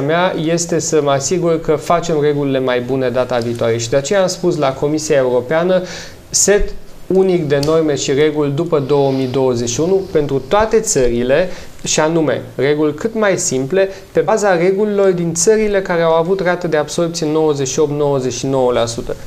mea este să mă asigur că facem regulile mai bune data viitoare. Și de aceea am spus la Comisia Europeană set unic de norme și reguli după 2021 pentru toate țările și anume reguli cât mai simple pe baza regulilor din țările care au avut rată de absorpție 98-99%.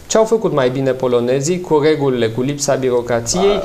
Ce au făcut mai bine polonezii cu regulile, cu lipsa birocrației,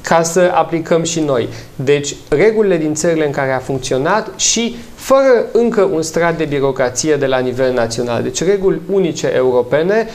ca să aplicăm și noi. Deci, regulile din țările în care a funcționat și fără încă un strat de birocrație de la nivel național. Deci reguli unice europene,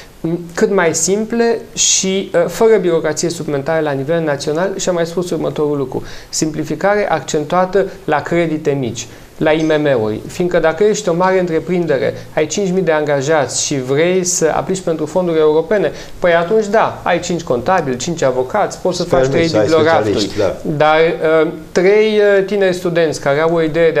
cât mai simple și uh, fără birocrație suplimentară la nivel național și am mai spus următorul lucru. Simplificare accentuată la credite mici la IMM-uri, fiindcă dacă ești o mare întreprindere, ai 5.000 de angajați și vrei să aplici pentru fonduri europene, păi atunci da, ai 5 contabili, 5 avocați, poți să faci 3 bibliografturi. Da. Dar uh, 3 uh, tineri studenți care au o idee de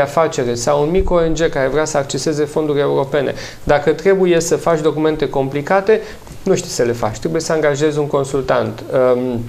afacere sau un mic ONG care vrea să acceseze fonduri europene, dacă trebuie să faci documente complicate, nu știi să le faci, trebuie să angajezi un consultant. Um,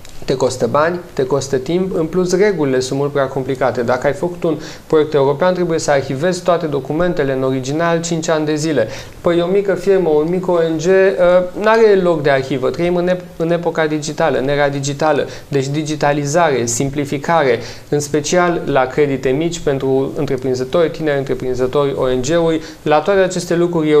te costă bani, te costă timp, în plus regulile sunt mult prea complicate. Dacă ai făcut un proiect european, trebuie să arhivezi toate documentele în original 5 ani de zile. Păi o mică firmă, un mic ONG, uh, nu are loc de arhivă. Trăim în, ep- în epoca digitală, în era digitală. Deci digitalizare, simplificare, în special la credite mici pentru întreprinzători, tineri întreprinzători, ONG-uri. La toate aceste lucruri eu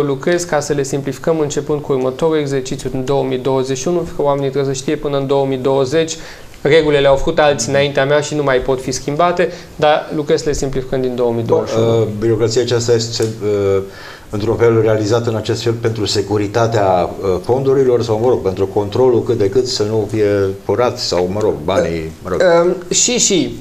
lucrez ca să le simplificăm începând cu următorul exercițiu în 2021, că oamenii trebuie să știe până în 2020 regulile le-au făcut alții înaintea mea și nu mai pot fi schimbate, dar lucrez să le simplificăm din 2021. Uh, birocrația aceasta este uh, într-un fel realizată în acest fel pentru securitatea uh, fondurilor sau, mă rog, pentru controlul cât de cât să nu fie furat sau, mă rog, banii, mă rog. Uh, și, și,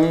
uh,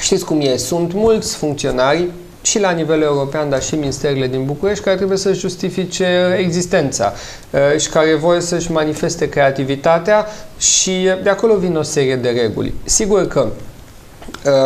știți cum e, sunt mulți funcționari și la nivel european, dar și ministerele din București, care trebuie să justifice existența uh, și care vor să-și manifeste creativitatea și de acolo vin o serie de reguli. Sigur că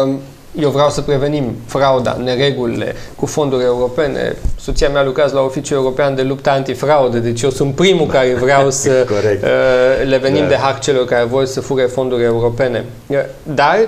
um, eu vreau să prevenim frauda, neregulile cu fonduri europene. Soția mea lucrează la Oficiul European de Luptă Antifraudă, deci eu sunt primul care vreau să uh, le venim da. de hack celor care vor să fure fonduri europene. Uh, dar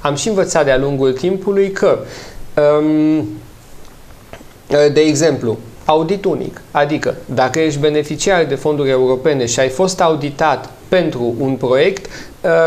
am și învățat de-a lungul timpului că uh, Um, de exemplu, audit unic, adică dacă ești beneficiar de fonduri europene și ai fost auditat pentru un proiect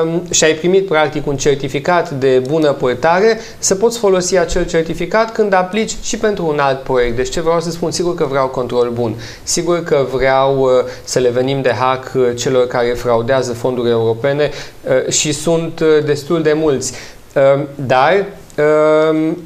um, și ai primit practic un certificat de bună purtare, să poți folosi acel certificat când aplici și pentru un alt proiect. Deci ce vreau să spun? Sigur că vreau control bun. Sigur că vreau uh, să le venim de hack uh, celor care fraudează fonduri europene uh, și sunt destul de mulți. Um, dar Ehm,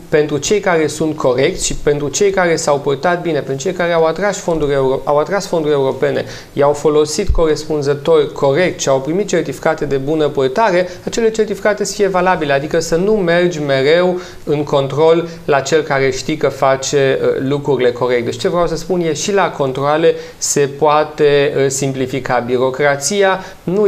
pentru cei care sunt corecți și pentru cei care s-au purtat bine, pentru cei care au atras fonduri, euro, au atras fonduri europene, i-au folosit corespunzător corect și au primit certificate de bună purtare, acele certificate să fie valabile, adică să nu mergi mereu în control la cel care știi că face uh, lucrurile corect. Deci ce vreau să spun e și la controle se poate uh, simplifica. Birocrația nu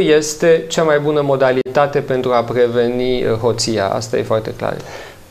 este cea mai bună modalitate pentru a preveni uh, hoția. Asta e foarte clar.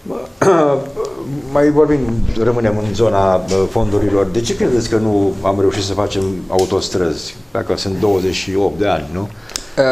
Mai vorbim, rămânem în zona fondurilor. De ce credeți că nu am reușit să facem autostrăzi? Dacă sunt 28 de ani, nu?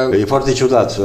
Uh, e foarte ciudat.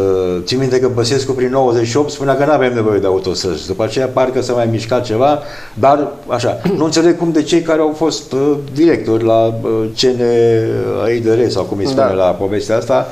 Țin minte că Băsescu prin 98 spunea că nu avem nevoie de autostrăzi. După aceea parcă s-a mai mișcat ceva, dar așa, nu înțeleg cum de cei care au fost uh, directori la uh, CNIDR sau cum îi spune da. la povestea asta,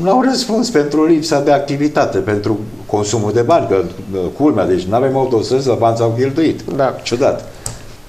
nu au răspuns pentru lipsa de activitate, pentru consumul de bani, că uh, culmea, deci nu avem autostrăzi, la bani s-au cheltuit. Da. Ciudat.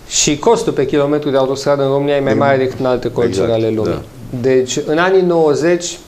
Și costul pe kilometru de autostradă în România e mai mare decât în alte colțuri exact, ale lumii. Da. Deci, în anii 90,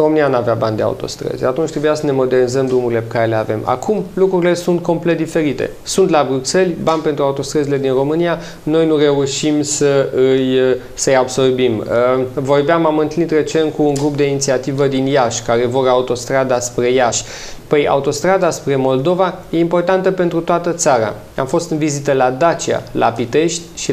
România nu avea bani de autostrăzi. Atunci trebuia să ne modernizăm drumurile pe care le avem. Acum lucrurile sunt complet diferite. Sunt la Bruxelles bani pentru autostrăzile din România, noi nu reușim să îi, să-i absorbim. Uh, vorbeam, am întâlnit recent cu un grup de inițiativă din Iași, care vor autostrada spre Iași. Păi autostrada spre Moldova e importantă pentru toată țara. Am fost în vizite la Dacia, la Pitești și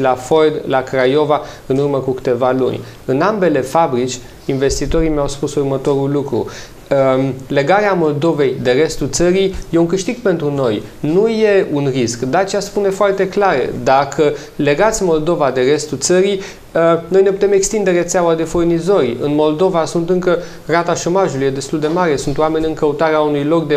la Ford, la Craiova, în urmă cu câteva luni. În ambele fabrici, investitorii mi-au spus următorul lucru. Ehm, legarea Moldovei de restul țării e un câștig pentru noi. Nu e un risc. Dacia spune foarte clar, dacă legați Moldova de restul țării, Uh, noi ne putem extinde rețeaua de furnizori. În Moldova sunt încă rata șomajului e destul de mare, sunt oameni în căutarea unui loc de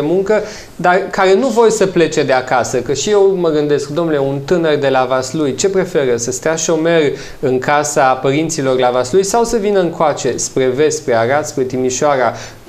muncă, dar care nu vor să plece de acasă. Că și eu mă gândesc, domnule, un tânăr de la Vaslui, ce preferă? Să stea șomer în casa părinților la Vaslui sau să vină încoace spre vest, spre Arad, spre Timișoara, um,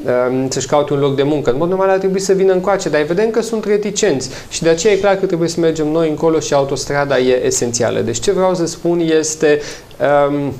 să-și caute un loc de muncă. În mod normal ar trebui să vină încoace, dar vedem că sunt reticenți și de aceea e clar că trebuie să mergem noi încolo și autostrada e esențială. Deci ce vreau să spun este Um, um,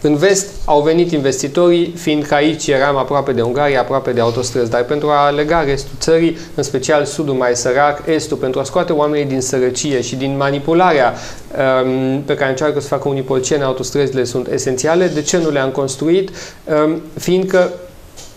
în vest au venit investitorii, fiindcă aici eram aproape de Ungaria, aproape de autostrăzi, dar pentru a lega restul țării, în special sudul mai sărac, estul, pentru a scoate oamenii din sărăcie și din manipularea um, pe care încearcă să facă unii politicieni, autostrăzile sunt esențiale. De ce nu le-am construit? Um, fiindcă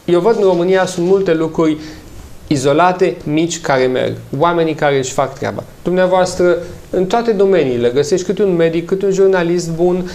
eu văd în România sunt multe lucruri izolate, mici, care merg. Oamenii care își fac treaba. Dumneavoastră în toate domeniile. Găsești câte un medic, câte un jurnalist bun, um,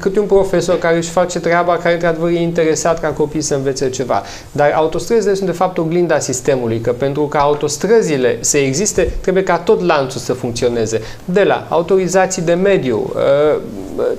câte un profesor care își face treaba, care într-adevăr e interesat ca copiii să învețe ceva. Dar autostrăzile sunt de fapt oglinda sistemului, că pentru ca autostrăzile să existe, trebuie ca tot lanțul să funcționeze. De la autorizații de mediu, uh,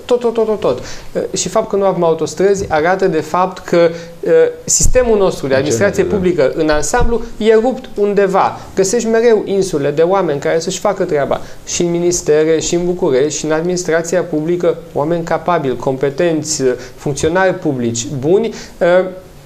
tot, tot, tot, tot, tot. Uh, și fapt că nu avem autostrăzi arată de fapt că uh, sistemul nostru de administrație publică în ansamblu e rupt undeva. Găsești mereu insule de oameni care să-și facă treaba și în ministere, și în București, și în administrația publică, oameni capabili, competenți, funcționari publici, buni, uh,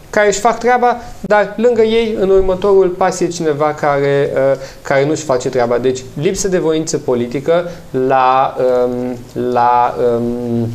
care își fac treaba, dar lângă ei, în următorul pas, e cineva care, uh, care nu își face treaba. Deci, lipsă de voință politică la, um, la, um,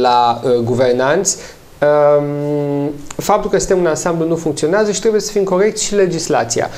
la uh, guvernanți, um, faptul că sistemul în ansamblu nu funcționează și trebuie să fim corecți și legislația.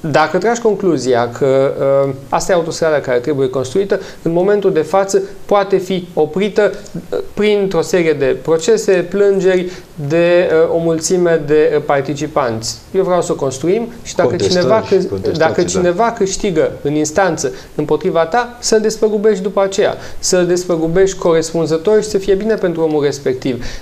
Dacă tragi concluzia că uh, asta e autostrada care trebuie construită, în momentul de față poate fi oprită uh, printr-o serie de procese, plângeri de uh, o mulțime de uh, participanți. Eu vreau să o construim și dacă cineva, câ- dacă da. cineva câștigă în instanță împotriva ta, să-l despăgubești după aceea, să-l despăgubești corespunzător și să fie bine pentru omul respectiv.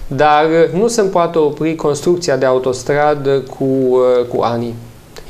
Dar uh, nu se poate opri construcția de autostradă cu, uh, cu ani.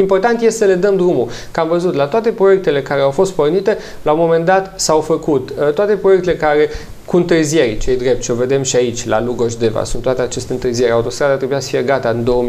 Important este să le dăm drumul. Că am văzut, la toate proiectele care au fost pornite, la un moment dat s-au făcut. Uh, toate proiectele care cu întârzieri, cei drept, și o vedem și aici, la Lugoj Deva, sunt toate aceste întârzieri. Autostrada trebuia să fie gata în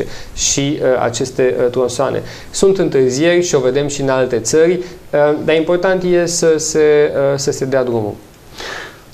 2014-2015 și uh, aceste uh, tronsoane. Sunt întârzieri și o vedem și în alte țări, uh, dar important e să se, uh, să se dea drumul.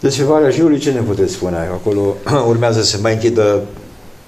Despre Valea Jiului, ce ne puteți spune? Acolo urmează să se mai închidă,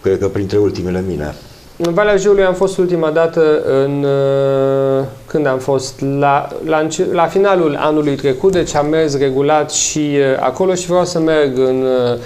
cred că printre ultimele mine. În Valea Jiului am fost ultima dată în, uh, când am fost la, la, la finalul anului trecut, deci am mers regulat și uh, acolo și vreau să merg în, uh,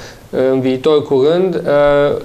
în viitor curând.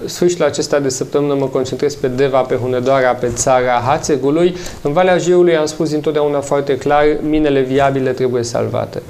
Sfârșitul acesta de săptămână mă concentrez pe Deva, pe Hunedoara, pe țara Hațegului. În Valea Jiului am spus întotdeauna foarte clar, minele viabile trebuie salvate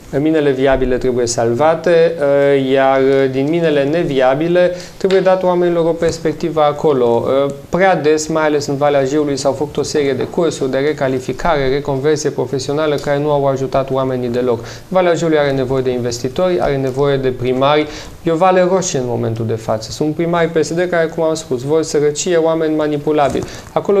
minele viabile trebuie salvate, uh, iar din minele neviabile trebuie dat oamenilor o perspectivă acolo. Uh, prea des, mai ales în Valea Jiului, s-au făcut o serie de cursuri de recalificare, reconversie profesională care nu au ajutat oamenii deloc. Valea Jiului are nevoie de investitori, are nevoie de primari. E o vale roșie în momentul de față. Sunt primari PSD care, cum am spus, vor sărăcie, oameni manipulabili. Acolo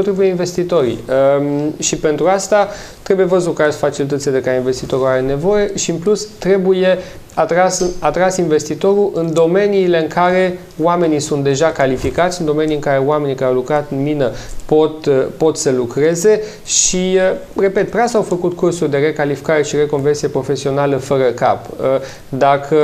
trebuie investitorii. Um, și pentru asta trebuie văzut care sunt facilitățile de care investitorul are nevoie și, în plus, trebuie atras, atras investitorul în domeniile în care oamenii sunt deja calificați, în domenii în care oamenii care au lucrat în mină pot, uh, pot să lucreze și, uh, repet, prea s-au făcut cursuri de recalificare și reconversie profesională fără cap. Uh, dacă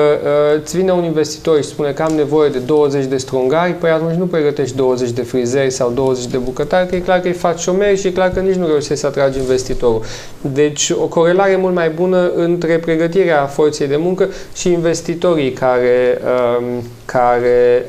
îți vine un investitor și spune că am nevoie de 20 de strungari, păi atunci nu pregătești 20 de frizeri sau 20 de bucătari, că e clar că îi faci șomeri și e clar că nici nu reușești să atragi investitorul. Deci o corelare mult mai bună între pregătirea forței de muncă și investitorii care, um, care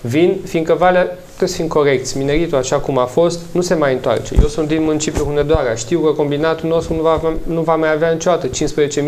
vin, fiindcă Valea trebuie să fim corecți. Mineritul, așa cum a fost, nu se mai întoarce. Eu sunt din municipiul Hunedoara. Știu că combinatul nostru nu va, nu va mai avea niciodată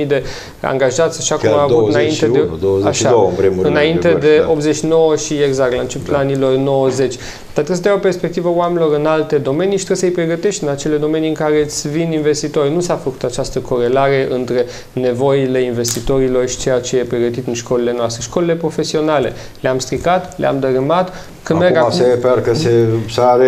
15.000 de angajați, așa Chiar cum a avut înainte de, 22 așa, în înainte de, de da. 89 și exact, la începutul da. anilor 90. Dar trebuie să dai o perspectivă oamenilor în alte domenii și trebuie să-i pregătești în acele domenii în care îți vin investitori. Nu s-a făcut această corelare între nevoile investitorilor și ceea ce e pregătit în școlile noastre. Școlile profesionale le-am stricat, le-am dărâmat. Când acum, acum se pare că se, s-a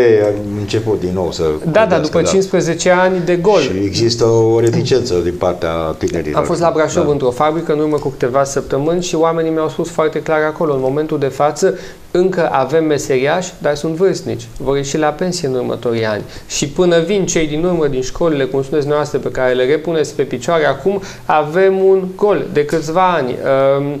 început din nou să... Da, da, după da. 15 ani de gol. Și există o reticență din partea tinerilor. Am fost la Brașov da. într-o fabrică în urmă cu câteva săptămâni și oamenii mi-au spus foarte clar acolo, în momentul de față, încă avem meseriași, dar sunt vârstnici. Vor ieși la pensie în următorii ani. Și până vin cei din urmă din școlile, cum spuneți noastre, pe care le repuneți pe picioare, acum avem un gol de câțiva ani. Ehm,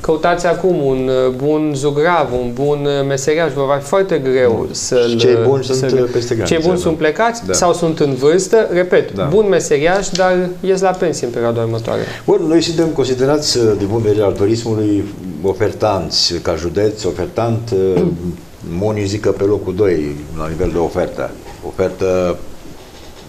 căutați acum un uh, bun zugrav, un bun uh, meseriaș. Vă va fi foarte greu să Cei buni să sunt peste graniță. Cei buni da. sunt plecați da. sau sunt în vârstă, repet, da. bun meseriaș, dar ies la pensie în perioada următoare. Bun, noi suntem considerați, uh, din punct de vedere al turismului, ofertanți ca județ, ofertant Moni zic că pe locul 2 la nivel de ofertă. Ofertă,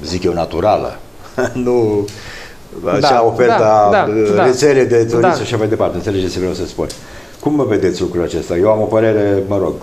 zic eu, naturală. nu așa da, oferta da, da, rețele de turism da. și așa mai departe. Înțelegeți ce vreau să spun. Cum mă vedeți lucrul acesta? Eu am o părere, mă rog,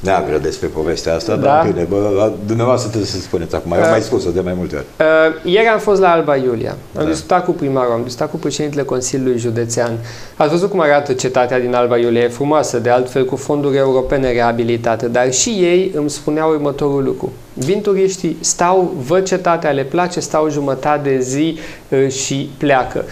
neagră despre povestea asta, da. dar bine, bă, dumneavoastră trebuie să spuneți acum. Eu am mai spus-o de mai multe ori. Uh, ieri am fost la Alba Iulia. Am da. discutat cu primarul, am discutat cu președintele Consiliului Județean. Ați văzut cum arată cetatea din Alba Iulia. E frumoasă, de altfel cu fonduri europene reabilitate, dar și ei îmi spuneau următorul lucru. Vin turiștii, stau, văd cetatea, le place, stau jumătate de zi uh, și pleacă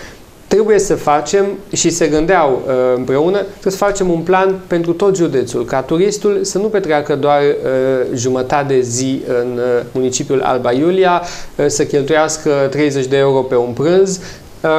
trebuie să facem și se gândeau uh, împreună, trebuie să facem un plan pentru tot județul, ca turistul să nu petreacă doar uh, jumătate de zi în uh, municipiul Alba Iulia, uh, să cheltuiască 30 de euro pe un prânz,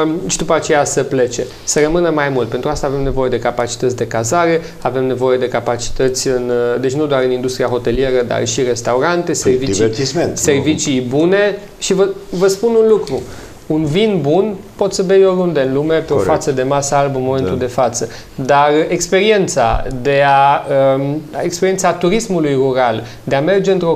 um, și după aceea să plece, să rămână mai mult. Pentru asta avem nevoie de capacități de cazare, avem nevoie de capacități, în, uh, deci nu doar în industria hotelieră, dar și restaurante, păi, servicii, servicii bune. Și vă, vă spun un lucru, un vin bun poți să bei oriunde în lume, pe Corect. o față de masă albă în momentul da. de față. Dar experiența de a, um, experiența turismului rural, de a merge într-o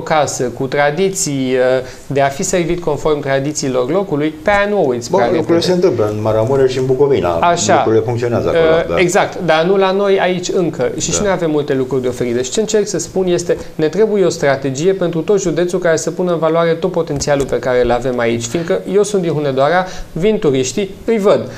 casă cu tradiții, uh, de a fi servit conform tradițiilor locului, pe aia nu o uiți. Bă, lucrurile se întâmplă în Maramureș și în Bucovina. Așa. Lucrurile funcționează acolo. Uh, da. Exact, dar nu la noi aici încă. Și da. și noi avem multe lucruri de oferit. Deci ce încerc să spun este, ne trebuie o strategie pentru tot județul care să pună în valoare tot potențialul pe care îl avem aici. Fiindcă eu sunt din Hunedoara, vin turiștii, îi văd.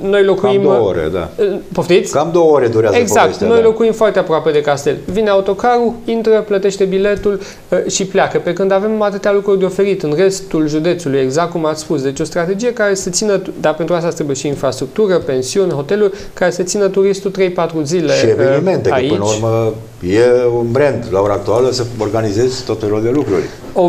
Noi locuim... Cam două ore, da. Poftiți? Cam două ore durează Exact. Povestea, noi da. locuim foarte aproape de castel. Vine autocarul, intră, plătește biletul uh, și pleacă. Pe când avem atâtea lucruri de oferit în restul județului, exact cum ați spus. Deci o strategie care să țină, dar pentru asta trebuie și infrastructură, pensiuni, hoteluri, care să țină turistul 3-4 zile Și evenimente, aici. că până la urmă e un brand la ora actuală să organizezi tot felul de lucruri. O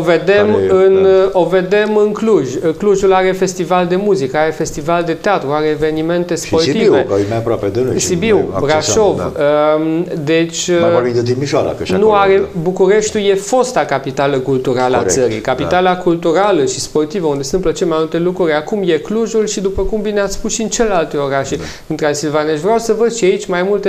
vedem, care, în, da. o vedem în Cluj. Clujul are festival de muzică, are festival de teatru, are evenimente sportive. Și Sibiu, că e mai aproape de noi. Sibiu, Brașov. Da. Um, deci, mai vorbim de Timișoara, că și Nu acolo, are, da. Bucureștiul e fosta capitală culturală Corect, a țării. Capitala da. culturală și sportivă, unde se întâmplă cele mai multe lucruri. Acum e Clujul și după cum bine ați spus și în celelalte orașe da. din Transilvania. Și vreau să văd și aici mai multe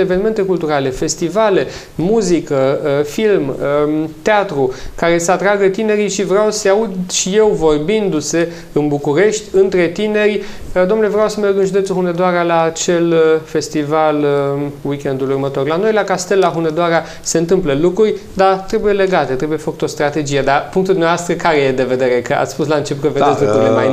evenimente culturale, festivale, muzică, uh, film, um, teatru, care să atragă tinerii și vreau să aud și eu vorbindu-se în București, între tineri. Uh, domnule, vreau să merg în județul Hunedoara la acel uh, festival uh, weekendul următor. La noi, la Castel, la Hunedoara, se întâmplă lucruri, dar trebuie legate, trebuie făcut o strategie. Dar punctul dumneavoastră care e de vedere? Că ați spus la început că vedeți da, lucrurile mai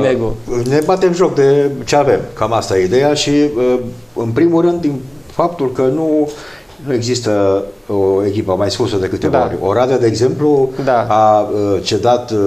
negru. Ne batem joc de ce avem. Cam asta e ideea și, în primul rând, din faptul că nu nu există o echipă, mai spus-o de câteva da. ori. Oradea, de exemplu, da. a uh, cedat, uh,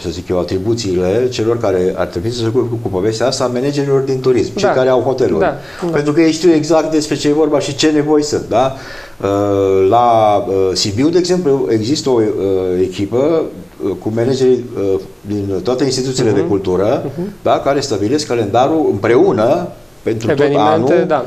să zic eu, atribuțiile celor care ar trebui să se ocupe cu povestea asta, managerilor din turism, da. cei care au hoteluri. Da. Da. Pentru că ei știu exact despre ce e vorba și ce nevoi sunt. Da? Uh, la Sibiu, de exemplu, există o echipă cu manageri din toate instituțiile uh-huh. de mhm. cultură, uh-huh. da, care stabilesc calendarul împreună pentru Evenimente, tot anul. Da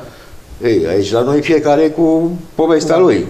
ei, aici la noi fiecare cu povestea da. lui.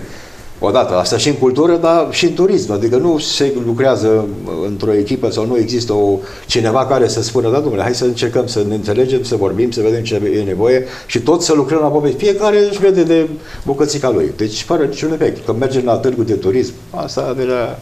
Odată, asta și în cultură, dar și în turism. Adică nu se lucrează într-o echipă sau nu există o, cineva care să spună, da, domnule, hai să încercăm să ne înțelegem, să vorbim, să vedem ce e nevoie și tot să lucrăm la poveste. Fiecare își vede de bucățica lui. Deci, fără niciun efect. Când mergem la târgul de turism, asta deja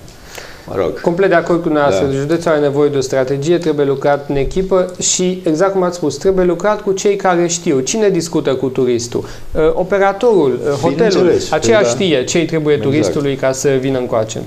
mă rog. Complet de acord cu dumneavoastră. Da. Județul are nevoie de o strategie, trebuie lucrat în echipă și, exact cum ați spus, trebuie lucrat cu cei care știu. Cine discută cu turistul? Uh, operatorul, uh, hotelul, aceea da. știe ce trebuie exact. turistului ca să vină încoace.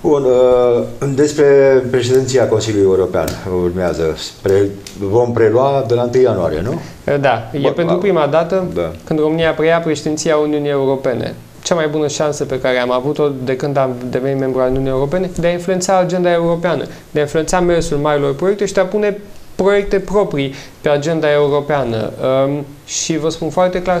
Bun, uh, despre președinția Consiliului European urmează. Pre, vom prelua de la 1 ianuarie, nu? Da, e Bă, pentru prima dată da. când România preia președinția Uniunii Europene cea mai bună șansă pe care am avut-o de când am devenit membru al Uniunii Europene de a influența agenda europeană, de a influența mersul marilor proiecte și de a pune proiecte proprii pe agenda europeană. Um, și vă spun foarte clar,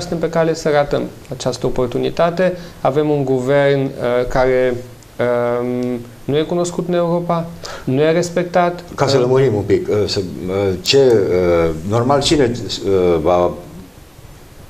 suntem pe cale să ratăm această oportunitate. Avem un guvern uh, care um, nu e cunoscut în Europa, nu e respectat. Ca să lămurim un pic, uh, să, uh, ce, uh, normal cine va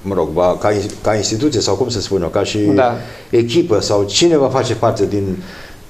mă rog, va, ca, ca instituție sau cum să spun eu, ca și da. echipă sau cine va face parte din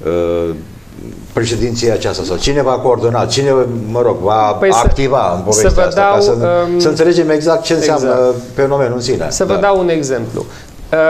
uh, președinția aceasta sau cine va coordona, cine, mă rog, va păi activa să, în povestea să asta, dau, ca să, um, să înțelegem exact ce înseamnă exact. fenomenul în sine. Să da. vă dau un exemplu.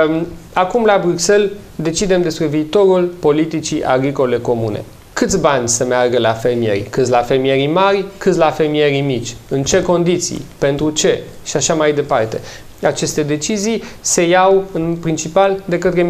Um, acum la Bruxelles decidem despre viitorul politicii agricole comune. Câți bani să meargă la fermieri? Câți la fermierii mari, câți la fermierii mici? În ce condiții? Pentru ce? Și așa mai departe. Aceste decizii se iau în principal de către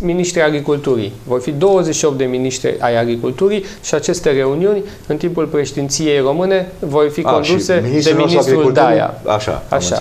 ministrii agriculturii. Vor fi 28 de ministri ai agriculturii și aceste reuniuni în timpul președinției române vor fi conduse A, de ministrul Daia. Așa, Așa.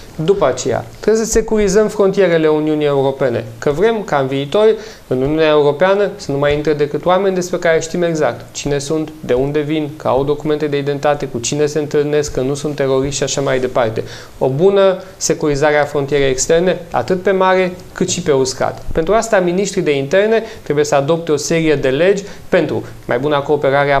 După aceea, trebuie să securizăm frontierele Uniunii Europene, că vrem ca în viitor în Uniunea Europeană să nu mai intre decât oameni despre care știm exact cine sunt, de unde vin, că au documente de identitate, cu cine se întâlnesc, că nu sunt teroriști și așa mai departe. O bună securizare a frontierei externe, atât pe mare cât și pe uscat. Pentru asta, ministrii de interne trebuie să adopte o serie de legi pentru mai bună cooperare a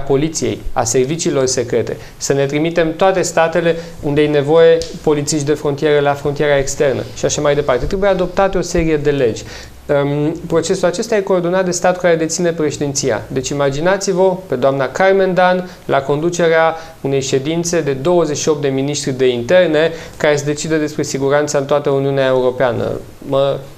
poliției, a serviciilor secrete, să ne trimitem toate statele unde e nevoie polițiști de frontieră la frontiera externă și așa mai departe. Trebuie adoptate o serie de legi. Um, procesul acesta e coordonat de statul care deține președinția. Deci imaginați-vă pe doamna Carmen Dan la conducerea unei ședințe de 28 de miniștri de interne care se decide despre siguranța în toată Uniunea Europeană. Mă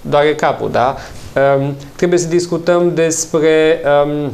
doare capul, da? Um, trebuie să discutăm despre um,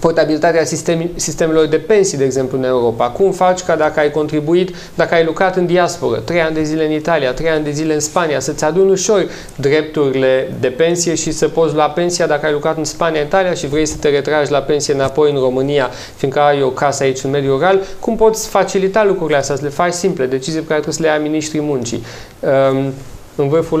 portabilitatea sistem, sistemelor de pensii, de exemplu, în Europa. Cum faci ca dacă ai contribuit, dacă ai lucrat în diasporă, trei ani de zile în Italia, trei ani de zile în Spania, să-ți aduni ușor drepturile de pensie și să poți lua pensia dacă ai lucrat în Spania, Italia și vrei să te retragi la pensie înapoi în România, fiindcă ai o casă aici în mediul rural, cum poți facilita lucrurile astea, să le faci simple, decizii pe care trebuie să le ia ministrii muncii. Um, în vârful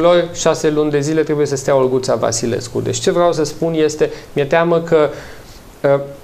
lor, șase luni de zile trebuie să stea Olguța Vasilescu. Deci ce vreau să spun este, mi-e teamă că uh, Uh,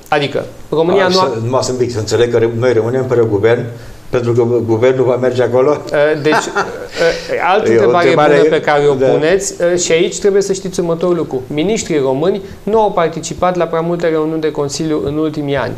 adică, România A, nu... A... Numai să să înțeleg că noi rămânem fără guvern, pentru că guvernul va merge acolo? Uh, deci, uh, altă întrebare, întrebare bună pe care o da. puneți și aici trebuie să știți următorul lucru. Ministrii români nu au participat la prea multe reuniuni de Consiliu în ultimii ani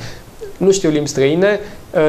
nu știu limbi străine, ă,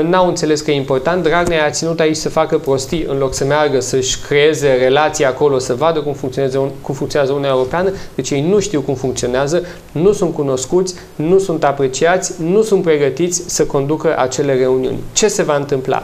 n-au înțeles că e important. Dragnea a ținut aici să facă prostii în loc să meargă să-și creeze relații acolo, să vadă cum funcționează, cum funcționează Uniunea Europeană. Deci ei nu știu cum funcționează, nu sunt cunoscuți, nu sunt apreciați, nu sunt pregătiți să conducă acele reuniuni. Ce se va întâmpla?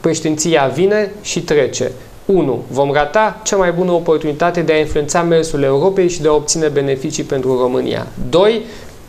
Președinția vine și trece. 1. Vom rata cea mai bună oportunitate de a influența mersul Europei și de a obține beneficii pentru România. 2.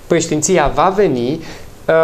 Președinția va veni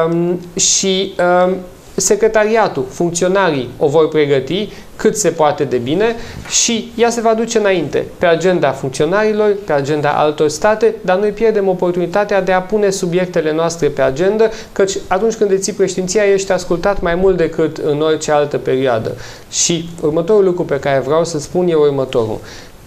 um, și um, secretariatul, funcționarii o vor pregăti cât se poate de bine și ea se va duce înainte pe agenda funcționarilor, pe agenda altor state, dar noi pierdem oportunitatea de a pune subiectele noastre pe agenda, căci atunci când deții președinția ești ascultat mai mult decât în orice altă perioadă. Și următorul lucru pe care vreau să spun e următorul.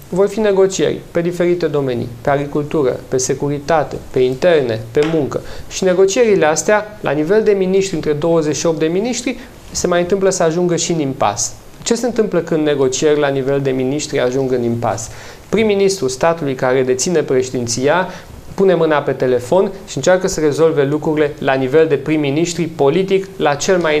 Vor fi negocieri pe diferite domenii, pe agricultură, pe securitate, pe interne, pe muncă. Și negocierile astea, la nivel de miniștri, între 28 de miniștri, se mai întâmplă să ajungă și în impas. Ce se întâmplă când negocieri la nivel de miniștri ajung în impas? Prim-ministrul statului care deține președinția pune mâna pe telefon și încearcă să rezolve lucrurile la nivel de prim-ministri politic la cel mai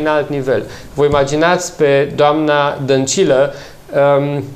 înalt nivel. Vă imaginați pe doamna Dăncilă um,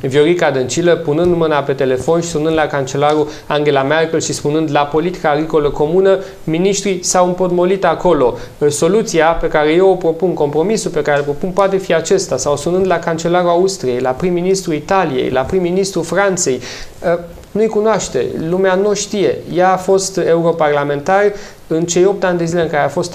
Viorica Dăncilă punând mâna pe telefon și sunând la cancelarul Angela Merkel și spunând la politica agricolă comună, ministrii s-au împotmolit acolo. Uh, soluția pe care eu o propun, compromisul pe care îl propun poate fi acesta, sau sunând la cancelarul Austriei, la prim-ministrul Italiei, la prim-ministrul Franței. Uh, nu-i cunoaște, lumea nu știe. Ea a fost europarlamentar, în cei 8 ani de zile în care a fost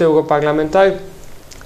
europarlamentar,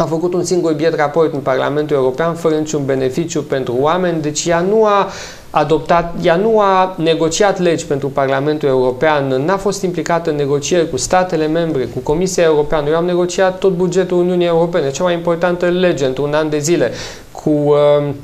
a făcut un singur biet raport în Parlamentul European fără niciun beneficiu pentru oameni, deci ea nu a adoptat, ea nu a negociat legi pentru Parlamentul European, n-a fost implicată în negocieri cu statele membre, cu Comisia Europeană. Eu am negociat tot bugetul Uniunii Europene, cea mai importantă lege într-un an de zile, cu uh,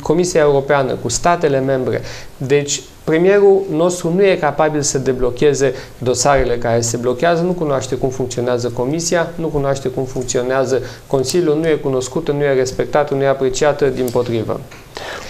Comisia Europeană, cu statele membre. Deci, premierul nostru nu e capabil să deblocheze dosarele care se blochează, nu cunoaște cum funcționează Comisia, nu cunoaște cum funcționează Consiliul, nu e cunoscută, nu e respectată, nu e apreciată, din potrivă.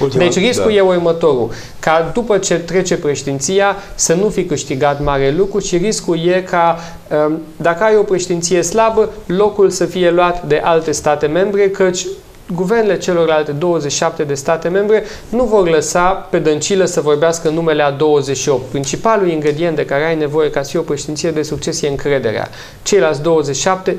Ultima, deci riscul da. e următorul, ca după ce trece președinția să nu fi câștigat mare lucru și riscul e ca um, dacă ai o președinție slabă, locul să fie luat de alte state membre, căci guvernele celorlalte 27 de state membre nu vor lăsa pe dăncilă să vorbească numele a 28. Principalul ingredient de care ai nevoie ca să fie o președinție de succes e încrederea. Ceilalți 27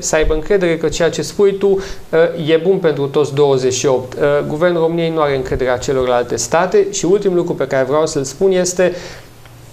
să aibă încredere că ceea ce spui tu uh, e bun pentru toți 28. Uh, guvernul României nu are încrederea celorlalte state și ultimul lucru pe care vreau să-l spun este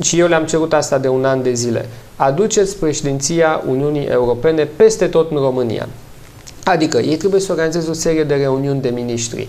și eu le-am cerut asta de un an de zile. Aduceți președinția Uniunii Europene peste tot în România. Adică ei trebuie să organizeze o serie de reuniuni de miniștri.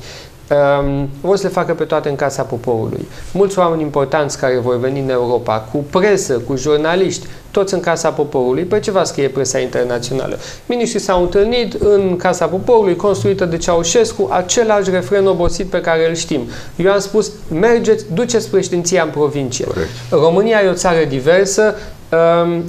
Um, vor să le facă pe toate în Casa Poporului. Mulți oameni importanți care vor veni în Europa, cu presă, cu jurnaliști, toți în Casa Poporului. Pe ce va scrie presa internațională? Ministrii s-au întâlnit în Casa Poporului, construită de Ceaușescu, același refren obosit pe care îl știm. Eu am spus, mergeți, duceți președinția în provincie. Corect. România e o țară diversă, Um,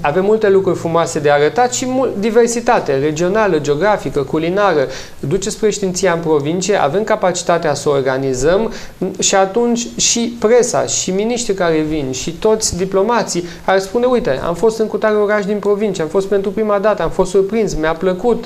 avem multe lucruri frumoase de arătat și mult, diversitate regională, geografică, culinară. Duceți președinția în provincie, avem capacitatea să o organizăm și atunci și presa, și miniștrii care vin, și toți diplomații ar spune, uite, am fost în cutare oraș din provincie, am fost pentru prima dată, am fost surprins, mi-a plăcut,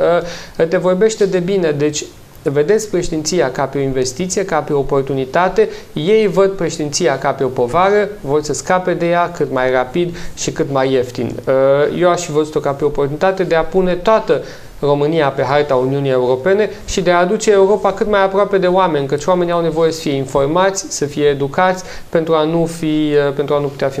uh, te vorbește de bine. Deci vedeți președinția ca pe o investiție, ca pe o oportunitate, ei văd președinția ca pe o povară, vor să scape de ea cât mai rapid și cât mai ieftin. Uh, eu aș fi văzut-o ca pe o oportunitate de a pune toată România pe harta Uniunii Europene și de a aduce Europa cât mai aproape de oameni, căci oamenii au nevoie să fie informați, să fie educați pentru a nu, fi, uh, pentru a nu putea fi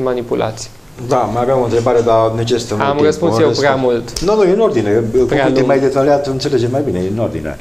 manipulați. Da, mai aveam o întrebare, dar necesită Am răspuns eu prea mult. Nu, nu, e în ordine. Prea Cu cât e mai detaliat, înțelegem mai bine, e în ordine.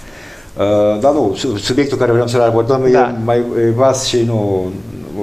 Uh, dar nu, subiectul care vreau să-l abordăm da. e mai vas și nu...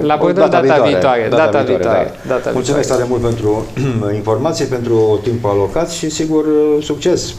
La abordăm data, data viitoare. Data, data viitoare, viitoare da. data Mulțumesc tare mult pentru informații, pentru timpul alocat și sigur succes.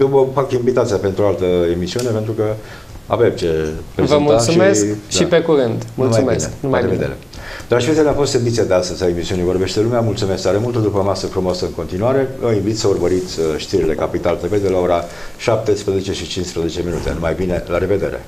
Eu vă fac invitația pentru o altă emisiune pentru că avem ce prezenta Vă mulțumesc și, și da. pe curând. Mulțumesc. Numai bine. Numai bine. Dragi prieteni, a fost ediția de astăzi a emisiunii Vorbește Lumea. Mulțumesc tare mult, după masă frumoasă în continuare. Vă invit să urmăriți uh, știrile Capital TV de la ora 17 și 15 minute. Numai bine, la revedere!